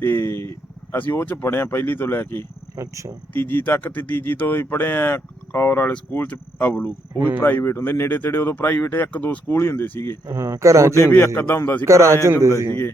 ਤੇ ਅਸੀਂ ਉਹ ਚ ਪੜਿਆ ਪਹਿਲੀ ਤੋਂ ਲੈ ਕੇ। ਅੱਛਾ। ਤੀਜੀ ਤੱਕ ਤੇ ਤੀਜੀ ਤੋਂ ਹੀ ਆ ਕੌਰ ਵਾਲੇ ਸਕੂਲ ਚ ਅਵਲੂ। ਉਹ ਵੀ ਪ੍ਰਾਈਵੇਟ ਹੁੰਦੇ। ਨੇੜੇ ਤੇੜੇ ਉਦੋਂ ਪ੍ਰਾਈਵੇਟ ਇੱਕ ਦੋ ਸਕੂਲ ਹੀ ਹੁੰਦੇ ਸੀਗੇ। ਹਾਂ ਘਰਾਂ ਚ ਵੀ ਇੱਕ ਅੱਧਾ ਹੁੰਦਾ ਸੀ ਘਰਾਂ 'ਚ ਹੁੰਦੇ ਸੀ।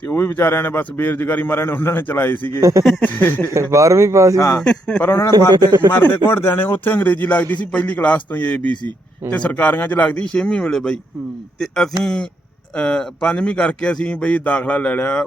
ਤੇ ਉਹ ਵੀ ਵਿਚਾਰਿਆਂ ਨੇ ਬਸ ਬੇਰੁਜ਼ਗਾਰੀ ਮਾਰਿਆਂ ਨੇ ਉਹਨਾਂ ਨੇ ਚਲਾਏ ਸੀਗੇ। ਸੀ। 12ਵੀਂ ਪਾਸ ਸੀ। ਹਾਂ ਪਰ ਉਹਨਾਂ ਨੇ ਮਰਦੇ ਮਰਦੇ ਘੋੜਦਿਆਂ ਨੇ ਉੱਥੇ ਅੰਗਰੇਜ਼ੀ ਲੱਗਦੀ ਸੀ ਪਹਿਲੀ ਕਲਾਸ ਤੋਂ ਹੀ ABC ਤੇ ਸਰਕਾਰੀਆਂ ਚ ਲੱਗਦੀ 6ਵੀਂ ਵੇਲੇ ਬਈ। ਤੇ ਅਸੀਂ ਪੰਜਵੀਂ ਕਰਕੇ ਅਸੀਂ ਬਈ ਦਾਖਲਾ ਲੈ ਲਿਆ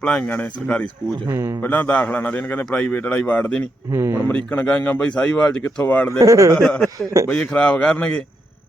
ਭਲਾਈਆਂ ਨੇ ਸਰਕਾਰੀ ਸਕੂਲ ਚ। ਪਹਿਲਾਂ ਦਾਖਲਾ ਨਾ ਦੇਣ ਕਹਿੰਦੇ ਪ੍ਰਾਈਵੇਟ ਵਾਲਾ ਹੀ ਵਾੜ ਦੇਣੀ ਹੁਣ ਅਮਰੀਕਨ ਗਾਈਆਂ ਬਈ ਸਾਹੀਵਾਲ ਚ ਕਿੱਥੋਂ ਵਾੜ ਲਿਆ ਬਈ ਇਹ ਖਰਾਬ ਕਰਨਗੇ।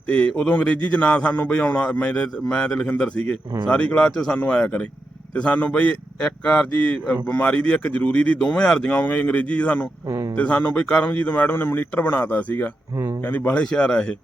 ਤੇ ਉਦੋਂ ਅੰਗਰੇਜ਼ੀ ਚ ਨਾ ਸਾਨੂੰ ਬਈ ਆਉਣਾ ਮੈਂ ਤੇ ਮੈਂ ਤੇ ਲਖਿੰਦਰ ਸੀਗੇ। ਸਾਰੀ ਕਲਾਸ ਚ ਸਾਨੂੰ ਆਇਆ ਕਰੇ। ਤੇ ਸਾਨੂੰ ਬਈ ਇੱਕ ਅਰਜੀ ਅ, ਬਿਮਾਰੀ ਦੀ ਇੱਕ ਜ਼ਰੂਰੀ ਦੀ ਦੋਵੇਂ ਅਰਜ਼ੀਆਂ ਆਉਂਗੀਆਂ ਅੰਗਰੇਜ਼ੀ 'ਚ ਸਾਨੂੰ। ਤੇ ਸਾਨੂੰ ਬਈ ਕਰਮਜੀਤ ਮੈਡਮ ਨੇ ਮੋਨੀਟਰ ਬਣਾਤਾ ਸੀਗਾ। ਹੂੰ। ਕਹਿੰਦੀ ਬਾਹਲੇ ਸ਼ਹਿਰ ਆ ਇਹ।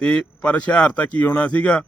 ਤੇ ਪਰ ਸ਼ਹਿਰ ਤਾਂ ਕੀ ਹੋਣਾ ਸੀਗਾ?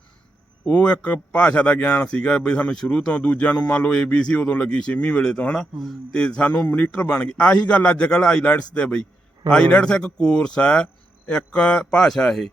ਉਹ ਇੱਕ ਭਾਸ਼ਾ ਦਾ ਗਿਆਨ ਸੀਗਾ ਬਈ ਸਾਨੂੰ ਸ਼ੁਰੂ ਤੋਂ ਦੂਜਿਆਂ ਨੂੰ ਮੰਨ ਲਓ ABC ਉਦੋਂ ਲੱਗੀ ਛੇਵੀਂ ਵੇਲੇ ਤੋਂ ਹਨਾ? ਤੇ ਸਾਨੂੰ ਮੋਨੀਟਰ ਬਣ ਗਈ। ਆਹੀ ਗੱਲ ਅੱਜ ਕੱਲ ਆਈਲੈਟਸ ਤੇ ਬਈ। ਆਈਲੈਟਸ ਇੱਕ ਕੋਰਸ ਹੈ ਇੱਕ ਭਾਸ਼ਾ ਇਹ।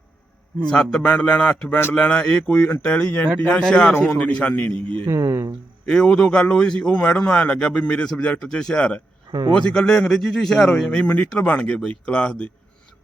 ਸੱਤ ਬੈਂਡ ਲੈਣਾ ਅੱਠ ਬੈਂਡ ਲੈਣਾ ਇਹ ਕੋਈ ਇੰਟੈਲੀਜੈਂਟ ਜਾਂ ਹੁਸ਼ਿਆਰ ਹੋਣ ਦੀ ਨਿਸ਼ਾਨੀ ਨਹੀਂ ਗੀ ਇਹ। ਹੂੰ। ਇਹ ਉਦੋਂ ਗੱਲ ਹੋਈ ਸੀ ਉਹ ਮੈਡਮ ਨੂੰ ਐ ਲੱਗਿਆ ਵੀ ਮੇਰੇ ਸਬਜੈਕਟ 'ਚ ਹੁਸ਼ਿਆਰ ਹੈ। ਉਹ ਅਸੀਂ ਇਕੱਲੇ ਅੰਗਰੇਜ਼ੀ 'ਚ ਹੀ ਹੁਸ਼ਿਆਰ ਹੋਏ ਵੀ ਮੋਨੀਟਰ ਬਣ ਗਏ ਬਈ ਕਲਾਸ ਦੇ।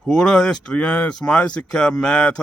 ਹੋਰ ਹਿਸਟਰੀਆਂ ਸਮਾਜ ਸਿੱਖਿਆ ਮੈਥ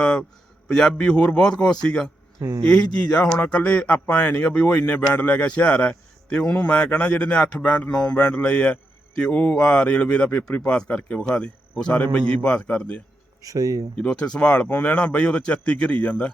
ਪੰਜਾਬੀ ਹੋਰ ਬਹੁਤ ਕੁਝ ਸੀਗਾ। ਇਹੀ ਚੀਜ਼ ਆ ਹੁਣ ਇਕੱਲੇ ਆਪਾਂ ਐ ਨਹੀਂਗਾ ਵੀ ਉਹ ਇੰਨੇ ਬੈਂਡ ਲੈ ਗਿਆ ਹੁਸ਼ਿਆਰ ਹੈ ਤੇ ਉਹਨੂੰ ਮੈਂ ਕਹਣਾ ਜਿਹੜੇ ਨੇ 8 ਬੈਂਡ 9 ਬੈਂਡ ਲਏ ਆ ਤੇ ਉਹ ਆ ਰੇਲਵੇ ਦਾ ਪੇਪਰ ਹੀ ਪਾਸ ਕਰਕੇ ਵਿਖਾ ਦੇ। ਉਹ ਸਾਰੇ ਬਈਏ ਹੀ ਪਾਸ ਕਰਦੇ ਆ। ਸਹੀ ਹੈ। ਜਦੋਂ ਉੱਥੇ ਸਵਾਲ ਪਾਉਂਦੇ ਆ ਨਾ ਬਈ ਉਹ ਤਾਂ 36 ਘਰੀ ਜਾਂਦਾ।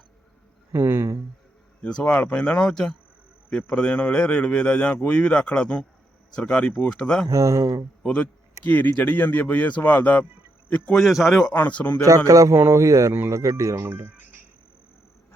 ਹੂੰ। ਜੇ ਸਵਾਲ ਪੈਂਦਾ ਨਾ ਉਹ ਚ। ਪੇਪਰ ਦੇਣ ਵੇਲੇ ਰੇਲਵੇ ਦਾ ਜਾਂ ਕੋਈ ਵੀ ਰੱਖ ਲਾ ਤੂੰ ਸਰਕਾਰੀ ਪੋਸਟ ਦਾ ਹਾਂ ਹਾਂ। ਉਦੋਂ ਘੇਰੀ ਚੜੀ ਜਾਂਦੀ ਹੈ ਬਈ ਇਹ ਸਵਾਲ ਦਾ ਇੱਕੋ ਜਿਹੇ ਸਾਰੇ ਆਨਸਰ ਹੁੰਦੇ ਆ ਚੱਕ ਉਹਨਾਂ ਲੈ ਫੋਨ ਉਹੀ ਯਾਰ ਮੁੰਡਾ ਗੱਡੀ ਵਾਲਾ ਮੁੰਡਾ।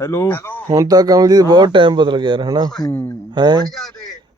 ਹੈਲੋ? ਹੁਣ ਤਾਂ ਕਮਲਜੀਤ ਬਹੁਤ ਟਾਈਮ ਬਦਲ ਗਿਆ ਯਾਰ ਹਨਾ? ਹੂੰ?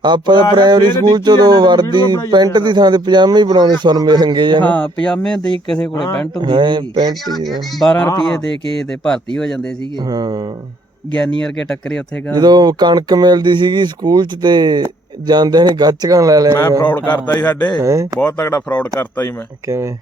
ਆਪਾਂ ਤਾਂ ਪ੍ਰਾਇਮਰੀ ਸਕੂਲ ਚ ਉਦੋਂ ਵਰਦੀ ਪੈਂਟ ਦੀ ਥਾਂ ਤੇ ਪਜਾਮੇ ਹੀ ਬਣਾਉਂਦੇ ਸੁਰਮੇ ਰੰਗੇ ਜਾਂ ਹਾਂ ਪਜਾਮੇ ਦੇ ਕਿਸੇ ਕੋਲੇ ਪੈਂਟ ਹੁੰਦੀ ਹੈ ਸੀ। ਪੈਂਟ ਹੀ ਆ। 12 ਰੁਪਏ ਦੇ ਕੇ ਤੇ ਭਰਤੀ ਹੋ ਜਾਂਦੇ ਸੀਗੇ। ਹਾਂ। ਗਿਆਨੀ ਵਰਗੇ ਟੱਕਰੇ ਉੱਥੇ ਗਾ। ਜਦੋਂ ਕਣਕ ਮਿਲਦੀ ਸੀਗੀ ਸਕੂਲ ਚ ਤੇ ਜਾਂਦੇ ਨੇ ਗੱਚਕਾਂ ਲੈ ਮੈਂ ਲੈਣਾ ਫਰਾਡ ਕਰਤਾ ਸੀ ਸਾਡੇ। ਹੈਂ? ਬਹੁਤ ਤਗੜਾ ਫਰਾਡ ਕਰਤਾ ਸੀ ਮੈਂ। ਕਿਵੇਂ?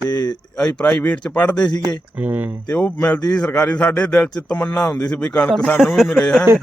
ਤੇ ਅਸੀਂ ਪ੍ਰਾਈਵੇਟ ਚ ਪੜ੍ਹਦੇ ਸੀਗੇ। ਹੂੰ। ਤੇ ਉਹ ਮਿਲਦੀ ਸੀ ਸਰਕਾਰੀ ਸਾਡੇ ਦਿਲ ਚ ਤਮੰਨਾ ਹੁੰਦੀ ਸੀ ਵੀ ਕਣਕ ਸਾਨੂੰ ਵੀ ਮਿਲੇ ਹੈ।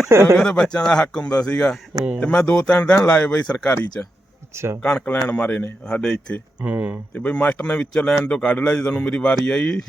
ਕਿਉਂਕਿ ਬੱਚਿਆਂ ਦਾ ਹੱਕ ਹੁੰਦਾ ਸੀਗਾ। ਤੇ ਮੈਂ ਦੋ ਤਿੰਨ ਦਿਨ ਲਾਏ ਬਈ ਸਰਕਾਰੀ ਚ। ਅੱਛਾ। ਕਣਕ ਲੈਣ ਮਾਰੇ ਨੇ ਸਾਡੇ ਇੱਥੇ। ਹੂੰ। ਤੇ ਬਈ ਮਾਸਟਰ ਨੇ ਵਿੱਚੋਂ ਲੈਣ ਤੋਂ ਕੱਢ ਲਿਆ ਜਦੋਂ ਮੇਰੀ ਵਾਰੀ ਆਈ।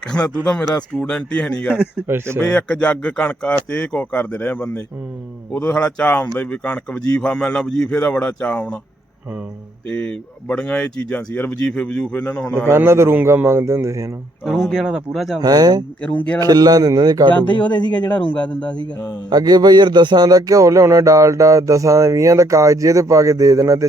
ਕਹਿੰਦਾ ਤੂੰ ਤਾਂ ਮੇਰਾ ਸਟੂਡੈਂਟ ਹੀ ਹੈ ਨਹੀਂਗਾ ਤੇ ਬਈ ਇੱਕ ਜੱਗ ਕਣਕ ਵਾਸਤੇ ਇਹ ਕੋ ਕਰਦੇ ਰਹੇ ਬੰਦੇ। ਹੂੰ। ਉਦੋਂ ਸਾਡਾ ਚਾਹ ਹੁੰਦਾ ਵੀ ਕਣਕ ਵਜੀਫਾ ਮਿਲਣਾ ਵਜੀਫੇ ਦਾ ਬੜਾ ਚਾਹ ਆਉਣਾ। ਹਾਂ। ਤੇ ਬੜੀਆਂ ਇਹ ਚੀਜ਼ਾਂ ਸੀ ਯਾਰ ਵਜੀਫੇ ਵਜੂਫੇ ਇਹਨਾਂ ਨੂੰ ਹੁਣ ਦੁਕਾਨਾਂ ਤੋਂ ਰੂੰਗਾ ਮੰਗਦੇ ਹੁੰਦੇ ਸੀ ਨਾ ਰੂੰਗੇ ਵਾਲਾ ਤਾਂ ਪੂਰਾ ਚੱਲਦਾ ਸੀ। ਰੂੰਗੇ ਵਾਲਾ ਖਿੱਲਾਂ ਦਿੰਦੇ ਨੇ ਕਾਟੂ। ਜਾਂਦੇ ਹੀ ਉਹਦੇ ਸੀਗਾ ਜਿਹੜਾ ਰੂੰਗਾ ਦਿੰਦਾ ਸੀਗਾ। ਹਾਂ। ਅੱਗੇ ਬਈ ਯਾਰ ਦਸਾਂ ਦਾ ਘਿਓ ਲਿਆਉਣਾ ਡਾਲਡਾ ਦਸਾਂ ਦਾ 20 ਦਾ ਕਾਗਜ਼ ਇਹਦੇ ਪਾ ਕੇ ਦੇ ਦੇਣਾ ਤੇ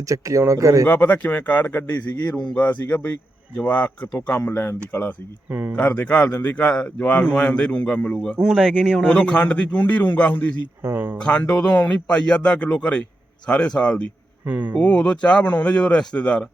ਚੱਕੀ ਆਉਣਾ ਘਰੇ। ਰੂੰਗਾ ਪਤਾ ਕਿਵੇਂ ਕਾਰਡ ਕੱਢੀ ਸੀਗੀ? ਰੂੰਗਾ ਸੀਗਾ ਬਈ ਜਵਾਕ ਤੋਂ ਕੰਮ ਲੈਣ ਦੀ ਕਲਾ ਸੀਗੀ। ਹੂੰ। ਘਰ ਦੇ ਘਾਲ ਦਿੰਦੇ ਘਰ- ਜਵਾਕ ਨੂੰ ਆਏ ਹੁੰਦੇ ਰੂੰਗਾ ਮਿਲੂਗਾ। ਉਹ ਲੈ ਕੇ ਨਹੀਂ ਆਉਣਾ ਉਦੋਂ ਖੰਡ ਦੀ ਚੁੰਡੀ ਰੂੰਗਾ ਹੁੰਦੀ ਸੀ। ਹਾਂ। ਖੰਡ ਉਦੋਂ ਆਉਣੀ ਪਾਈ ਅੱਧਾ ਕਿਲੋ ਘਰੇ ਸਾਰੇ ਸਾਲ ਦੀ। ਹੂੰ ਉਹ ਉਦੋਂ ਚਾਹ ਬਣਾਉਂਦੇ ਜਦੋਂ ਰਿਸ਼ਤੇਦਾਰ।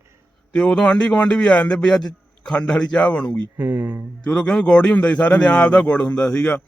ਤੇ ਉਦੋਂ ਆਂਢੀ ਗੁਆਂਢੀ ਵੀ ਆ ਜਾਂਦੇ ਬਈ ਅੱਜ ਖੰਡ ਵਾਲੀ ਚਾਹ ਬਣੂਗੀ। ਹੂੰ। ਤੇ ਉਦੋਂ ਕਿਉਂਕਿ ਗੁੜ ਹੀ ਹੁੰਦਾ ਸੀ ਸਾਰਿਆਂ ਦੇ ਆਪ ਦਾ ਗੁੜ ਹੁੰਦਾ ਸੀਗਾ।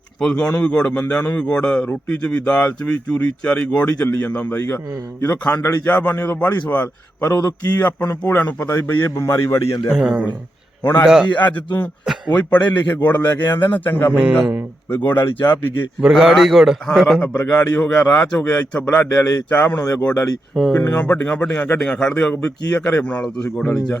ਪੁੱਛਗਾਂ ਨੂੰ ਵੀ ਗੁੜ ਬੰਦਿਆਂ ਨੂੰ ਵੀ ਗੁੜ ਰੋਟੀ 'ਚ ਵੀ ਦਾਲ 'ਚ ਵੀ ਚੂਰੀ ਚਾਰੀ ਗੁੜ ਹੀ ਚੱਲੀ ਜਾਂਦਾ ਹੁੰਦਾ ਸੀਗਾ। ਜਦੋਂ ਖੰਡ ਵਾਲੀ ਚਾਹ ਬਣਨੀ ਉਦੋਂ ਬਾਹਲੀ ਸਵਾਦ। ਪਰ ਉਦੋਂ ਕੀ ਆਪਾਂ ਨੂੰ ਭੋਲਿਆਂ ਨੂੰ ਪਤਾ ਸੀ ਬਈ ਇਹ ਬਿਮਾਰੀ ਵੜੀ ਜਾਂਦੇ ਆਪਣੇ ਕੋਲੇ। ਹੁਣ ਅੱਜ ਹੀ ਅੱਜ ਤੂੰ ਉਹੀ ਪੜ੍ਹੇ ਲਿਖੇ ਗੁੜ ਲੈ ਕੇ ਜਾਂਦੇ ਨਾ ਚੰਗਾ ਮਹਿੰਗਾ। ਬਈ ਗੁੜ ਵਾਲੀ ਚਾਹ ਪੀ ਕੇ ਬਰਗਾੜੀ ਗੁੜ। ਹਾਂ ਬਰਗਾੜੀ ਹੋ ਗਿਆ ਰਾਹ ਚ ਹੋ ਗਿਆ ਇੱਥੇ ਬਲਾਡੇ ਵਾਲੇ ਚਾਹ ਬਣਾਉਂਦੇ ਗੁੜ ਵਾਲੀ। ਕਿੰਨੀਆਂ ਵੱਡੀਆਂ ਵੱਡੀਆਂ ਗੱਡੀਆਂ ਖੜਦੇ ਹੋ ਵੀ ਕੀ ਆ ਘਰੇ ਬਣਾ ਲਓ ਤੁਸੀਂ ਗੁੜ ਵਾਲੀ ਚਾਹ।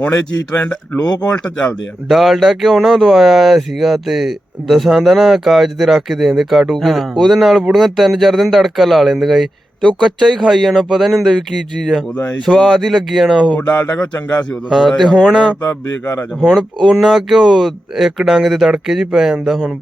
ਹੁਣ ਇਹ ਚੀਜ਼ ਟ੍ਰੈਂਡ ਲੋ ਕੋਲਟ ਚੱਲਦੇ ਆ। ਡਾਲਡਾ ਘਿਓ ਨਾ ਉਦੋਂ ਆਇਆ ਸੀਗਾ ਤੇ ਦਸਾਂ ਦਾ ਨਾ ਕਾਗਜ਼ ਤੇ ਰੱਖ ਕੇ ਦੇ ਦਿੰਦੇ ਕਾਟੂ ਕੇ। ਉਹਦੇ ਨਾਲ ਬੁੜੀਆਂ ਤਿੰਨ ਚਾਰ ਦਿਨ ਤੜਕਾ ਲਾ ਲੈਂਦੀਆਂ ਸੀ ਤੇ ਉਹ ਕੱਚਾ ਹੀ ਖਾਈ ਜਾਣਾ ਪਤਾ ਨਹੀਂ ਹੁੰਦਾ ਵੀ ਕੀ ਚੀਜ਼ ਆ। ਸਵਾਦ ਹੀ ਲੱਗੀ ਜਾਣਾ ਉਹ। ਉਹ ਡਾਲਡਾ ਕੋ ਚੰਗਾ ਸੀ ਉਦੋਂ ਹਾਂ, ਤੇ। ਹੁਣ- ਤਾਂ ਬੇਕਾਰ ਆ ਜਮਾ ਹੁਣ ਉਹਨਾਂ ਘਿਓ ਇੱਕ ਡੰਗ ਦੇ ਤੜਕੇ ਹੀ ਪੈ ਜਾਂਦਾ ਹੁਣ?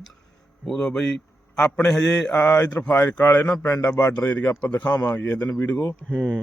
ਉਦੋਂ ਬਈ ਆਪਣੇ ਹਜੇ ਆ ਇਧਰ ਫਾਇਰ ਵਾਲੇ ਨਾ ਪਿੰਡ ਆ ਬਾਰਡਰ ਏਰੀਆ ਆਪਾਂ ਦਿਖਾਵਾਂਗੇ ਇਹ ਦਿਨ ਵੀਡੀਓ।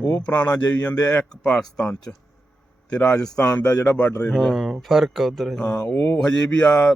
ਉਹ ਪੁਰਾਣਾ ਜਾਈ ਜਾਂਦੇ ਆ ਇੱਕ ਪਾਕਿਸਤਾਨ ਚ। ਤੇ ਰਾਜਸਥਾਨ ਦਾ ਜਿਹੜਾ ਬਾਰਡਰ ਏਰੀਆ ਹਾਂ ਫ਼ਰਕ ਆ ਉਧਰ ਹਾਂ ਉਹ ਹਜੇ ਵੀ ਆ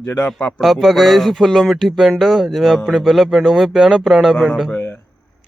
ਜਿਹੜਾ ਪਾਪੜ ਆਪਾਂ ਗਏ ਸੀ ਫੁੱਲੋ ਮਿੱਠੀ ਪਿੰਡ ਜਿਵੇਂ ਆਪਣੇ ਪਹਿਲਾ ਪਿੰਡ ਉਵੇਂ ਪਿਆ ਨਾ ਪੁਰਾਣਾ ਪਿੰਡ।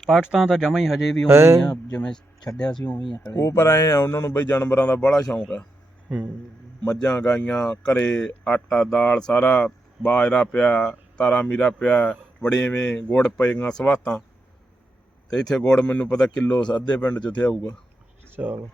ਪਾਕਿਸਤਾਨ ਤਾਂ ਜਮਾ ਹੀ ਹਜੇ ਵੀ ਉਵੇਂ ਹੀ ਆ ਜਿਵੇਂ ਛੱਡਿਆ ਸੀ ਉਵੇਂ ਹੀ ਆ। ਉਹ ਪਰ ਐ ਆ ਉਹਨਾਂ ਨੂੰ ਬਈ ਜਾਨਵਰਾਂ ਦਾ ਬੜਾ ਸ਼ੌਂਕ ਆ। ਹੂੰ। ਮੱਝਾਂ ਗਾਈਆਂ ਘਰੇ ਆਟਾ ਦਾਲ ਸਾਰਾ ਬਾਜਰਾ ਪਿਆ ਤਾਰਾ ਮੀਰਾ ਪਿਆ ਵੜੇਵੇਂ ਗੁੜ ਪਈਆਂ ਸਵਾਤਾਂ। ਤੇ ਇੱਥੇ ਗੁੜ ਮੈਨੂੰ ਪਤਾ ਕਿਲੋ ਅੱਧੇ ਪਿੰਡ ਚ ਉੱਥੇ ਆਊਗਾ। ਚਲੋ।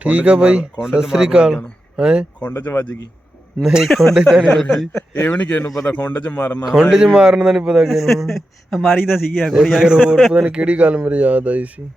ਠੀਕ ਆ ਬਾਈ ਸਤਿ ਸ੍ਰੀ ਅਕਾਲ। ਹੈ? ਖੁੰਡ ਚ ਵੱਜ ਗਈ। ਨਹੀਂ ਖੁੰਡ ਤਾਂ ਨਹੀਂ ਵੱਜੀ। ਇਹ ਵੀ ਨਹੀਂ ਕਿਸੇ ਨੂੰ ਪਤਾ ਖੁੰਡ ਚ ਮਾਰਨਾ ਖੁੰਡ 'ਚ ਮਾਰਨ ਦਾ ਨਹੀਂ ਪਤਾ ਕਿਹਨੂੰ ਮਾਰੀ ਤਾਂ ਸੀਗੀ ਆ ਗੋਲੀ ਯਾਰ ਹੋਰ ਪਤਾ ਨਹੀਂ ਕਿਹੜੀ ਗੱਲ ਮੇਰੇ ਯਾਦ ਆਈ ਸੀ।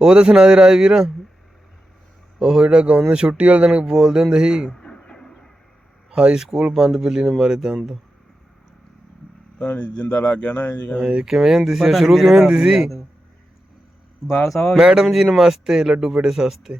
ਉਹ ਤਾਂ ਸੁਣਾ ਦੇ ਰਾਜਵੀਰ। ਉਹ ਜਿਹੜਾ ਗਾਉਂਦੇ ਛੁੱਟੀ ਵਾਲੇ ਦਿਨ ਬੋਲਦੇ ਹੁੰਦੇ ਸੀ ਹਾਈ ਸਕੂਲ ਬੰਦ ਬਿੱਲੀ ਨੇ ਮਾਰੇ ਦੰਦ। ਤਾਂ ਨੀ ਜਿੰਦਾ ਲੱਗ ਗਿਆ ਨਾ ਇਹ ਕਿਵੇਂ ਹੁੰਦੀ ਸੀ? ਨੀ ਸ਼ੁਰੂ ਕਿਵੇਂ ਹੁੰਦੀ ਸੀ। ਬਾਲ ਸਾਹਿਬ ਮੈਡਮ ਜੀ ਨਮਸਤੇ ਲੱਡੂ ਬੇਟੇ ਸਸਤੇ।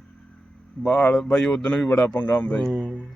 ਬਾਲ ਬਈ ਉਦੋਂ ਵੀ ਬੜਾ ਪੰਗਾ ਹੁੰਦਾ ਹੂੰ।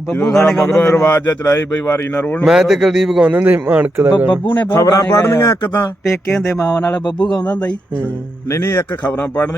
ਬੱਬੂ ਗਾਣੇ ਮਗਰੋਂ ਰਿਵਾਜ ਜਿਹਾ ਚਲਾਈ ਬਈ ਵਾਰੀ ਨਾ ਰੋਲ ਮੈਂ ਤੇ ਕੁਲਦੀਪ ਗਾਉਂਦੇ ਹੁੰਦੇ ਸੀ ਮਾਨਕ ਦਾ ਬੱਬੂ ਨੇ ਖਬਰਾਂ। ਪੜ੍ਹਨੀਆਂ ਇੱਕ ਤਾਂ। ਪੇਕੇ ਹੁੰਦੇ ਮਾਵਾਂ ਨਾਲ ਬੱਬੂ ਗਾਉਂਦਾ ਹੁੰਦਾ ਹੂੰ। ਨਹੀਂ ਨਹੀਂ ਇੱਕ ਖਬਰਾਂ ਪੜ੍ਹਨੀਆਂ।